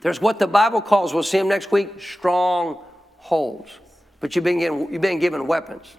There's what the Bible calls, we'll see them next week, strongholds. But you've been, given, you've been given weapons.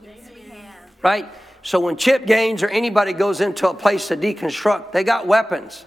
Right? So when Chip Gaines or anybody goes into a place to deconstruct, they got weapons.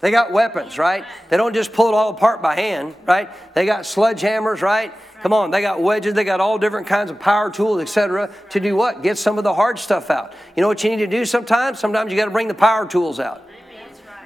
They got weapons, right? They don't just pull it all apart by hand, right? They got sledgehammers, right? Come on, they got wedges, they got all different kinds of power tools, etc. To do what? Get some of the hard stuff out. You know what you need to do sometimes? Sometimes you got to bring the power tools out.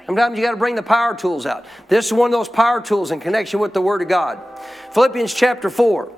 Sometimes you got to bring the power tools out. This is one of those power tools in connection with the Word of God. Philippians chapter 4.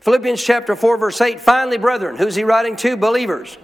Philippians chapter 4, verse 8. Finally, brethren, who's he writing to? Believers.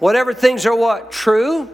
Whatever things are what? True.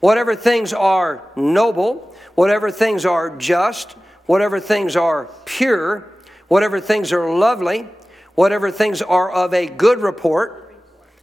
Whatever things are noble whatever things are just, whatever things are pure, whatever things are lovely, whatever things are of a good report,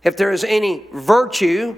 if there is any virtue,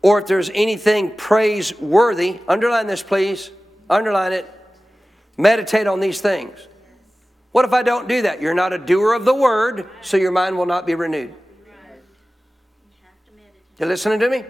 or if there's anything praiseworthy, underline this, please. Underline it. Meditate on these things. What if I don't do that? You're not a doer of the word, so your mind will not be renewed. You listening to me?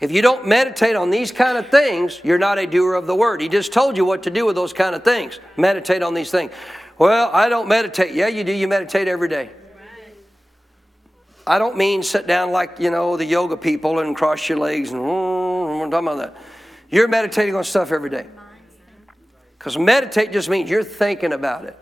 If you don't meditate on these kind of things, you're not a doer of the word. He just told you what to do with those kind of things. Meditate on these things. Well, I don't meditate. Yeah, you do. You meditate every day. I don't mean sit down like, you know, the yoga people and cross your legs and mm, I'm talking about that. You're meditating on stuff every day. Because meditate just means you're thinking about it.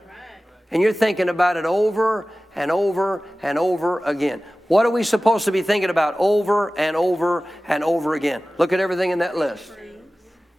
And you're thinking about it over and over and over again. What are we supposed to be thinking about over and over and over again? Look at everything in that list.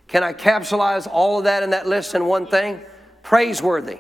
Can I capsulize all of that in that list in one thing? Praiseworthy.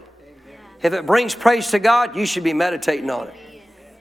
If it brings praise to God, you should be meditating on it.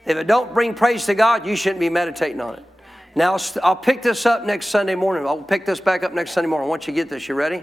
If it don't bring praise to God, you shouldn't be meditating on it. Now, I'll pick this up next Sunday morning. I'll pick this back up next Sunday morning. Once you get this, you ready?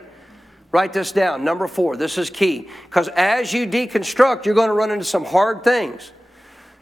Write this down. Number four. This is key. Because as you deconstruct, you're going to run into some hard things.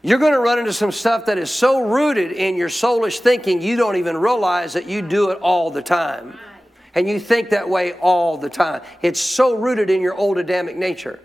You're going to run into some stuff that is so rooted in your soulish thinking, you don't even realize that you do it all the time. And you think that way all the time. It's so rooted in your old Adamic nature.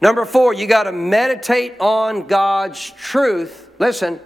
Number four, you got to meditate on God's truth. Listen,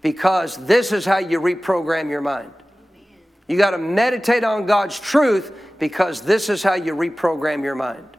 because this is how you reprogram your mind. You got to meditate on God's truth because this is how you reprogram your mind.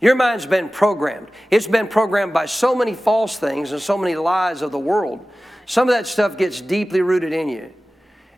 Your mind's been programmed. It's been programmed by so many false things and so many lies of the world. Some of that stuff gets deeply rooted in you.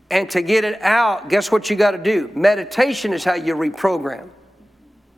And to get it out, guess what you got to do? Meditation is how you reprogram.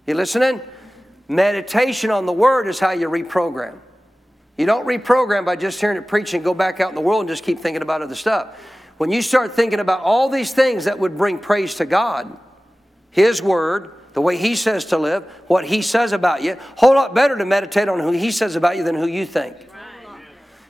You listening? Meditation on the Word is how you reprogram. You don't reprogram by just hearing it preach and go back out in the world and just keep thinking about other stuff. When you start thinking about all these things that would bring praise to God, His Word, the way He says to live, what He says about you. Whole lot better to meditate on who He says about you than who you think.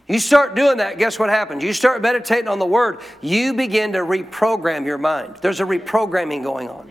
You start doing that, guess what happens? You start meditating on the Word, you begin to reprogram your mind. There's a reprogramming going on.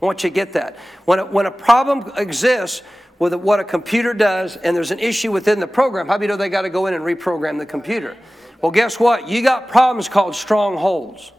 I want you to get that. When a, when a problem exists with what a computer does and there's an issue within the program, how do you know they got to go in and reprogram the computer? Well, guess what? You got problems called strongholds.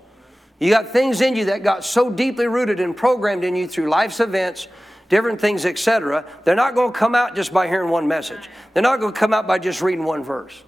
You got things in you that got so deeply rooted and programmed in you through life's events, different things, etc. They're not going to come out just by hearing one message. They're not going to come out by just reading one verse.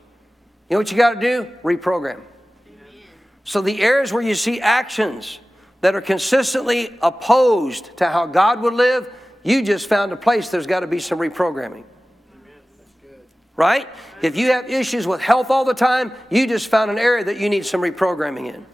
You know what you got to do? Reprogram. So the areas where you see actions that are consistently opposed to how God would live, you just found a place there's got to be some reprogramming. Right? If you have issues with health all the time, you just found an area that you need some reprogramming in.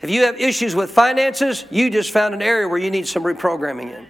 If you have issues with finances, you just found an area where you need some reprogramming in.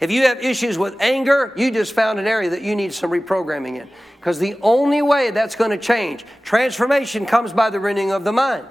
If you have issues with anger, you just found an area that you need some reprogramming in. Because the only way that's going to change, transformation comes by the renewing of the mind.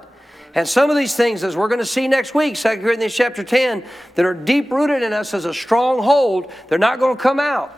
And some of these things, as we're going to see next week, 2 Corinthians chapter 10, that are deep rooted in us as a stronghold, they're not going to come out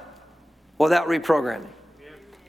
without reprogramming.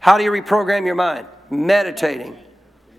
How do you reprogram your mind? Meditating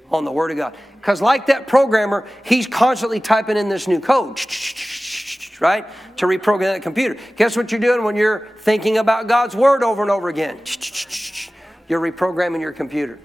on the Word of God. Because, like that programmer, he's constantly typing in this new code, right? To reprogram that computer. Guess what you're doing when you're thinking about God's Word over and over again? You're reprogramming your computer.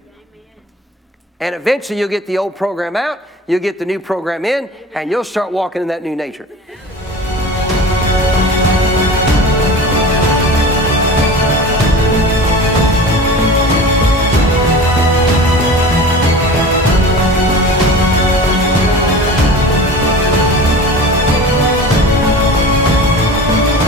And eventually you'll get the old program out, you'll get the new program in, and you'll start walking in that new nature.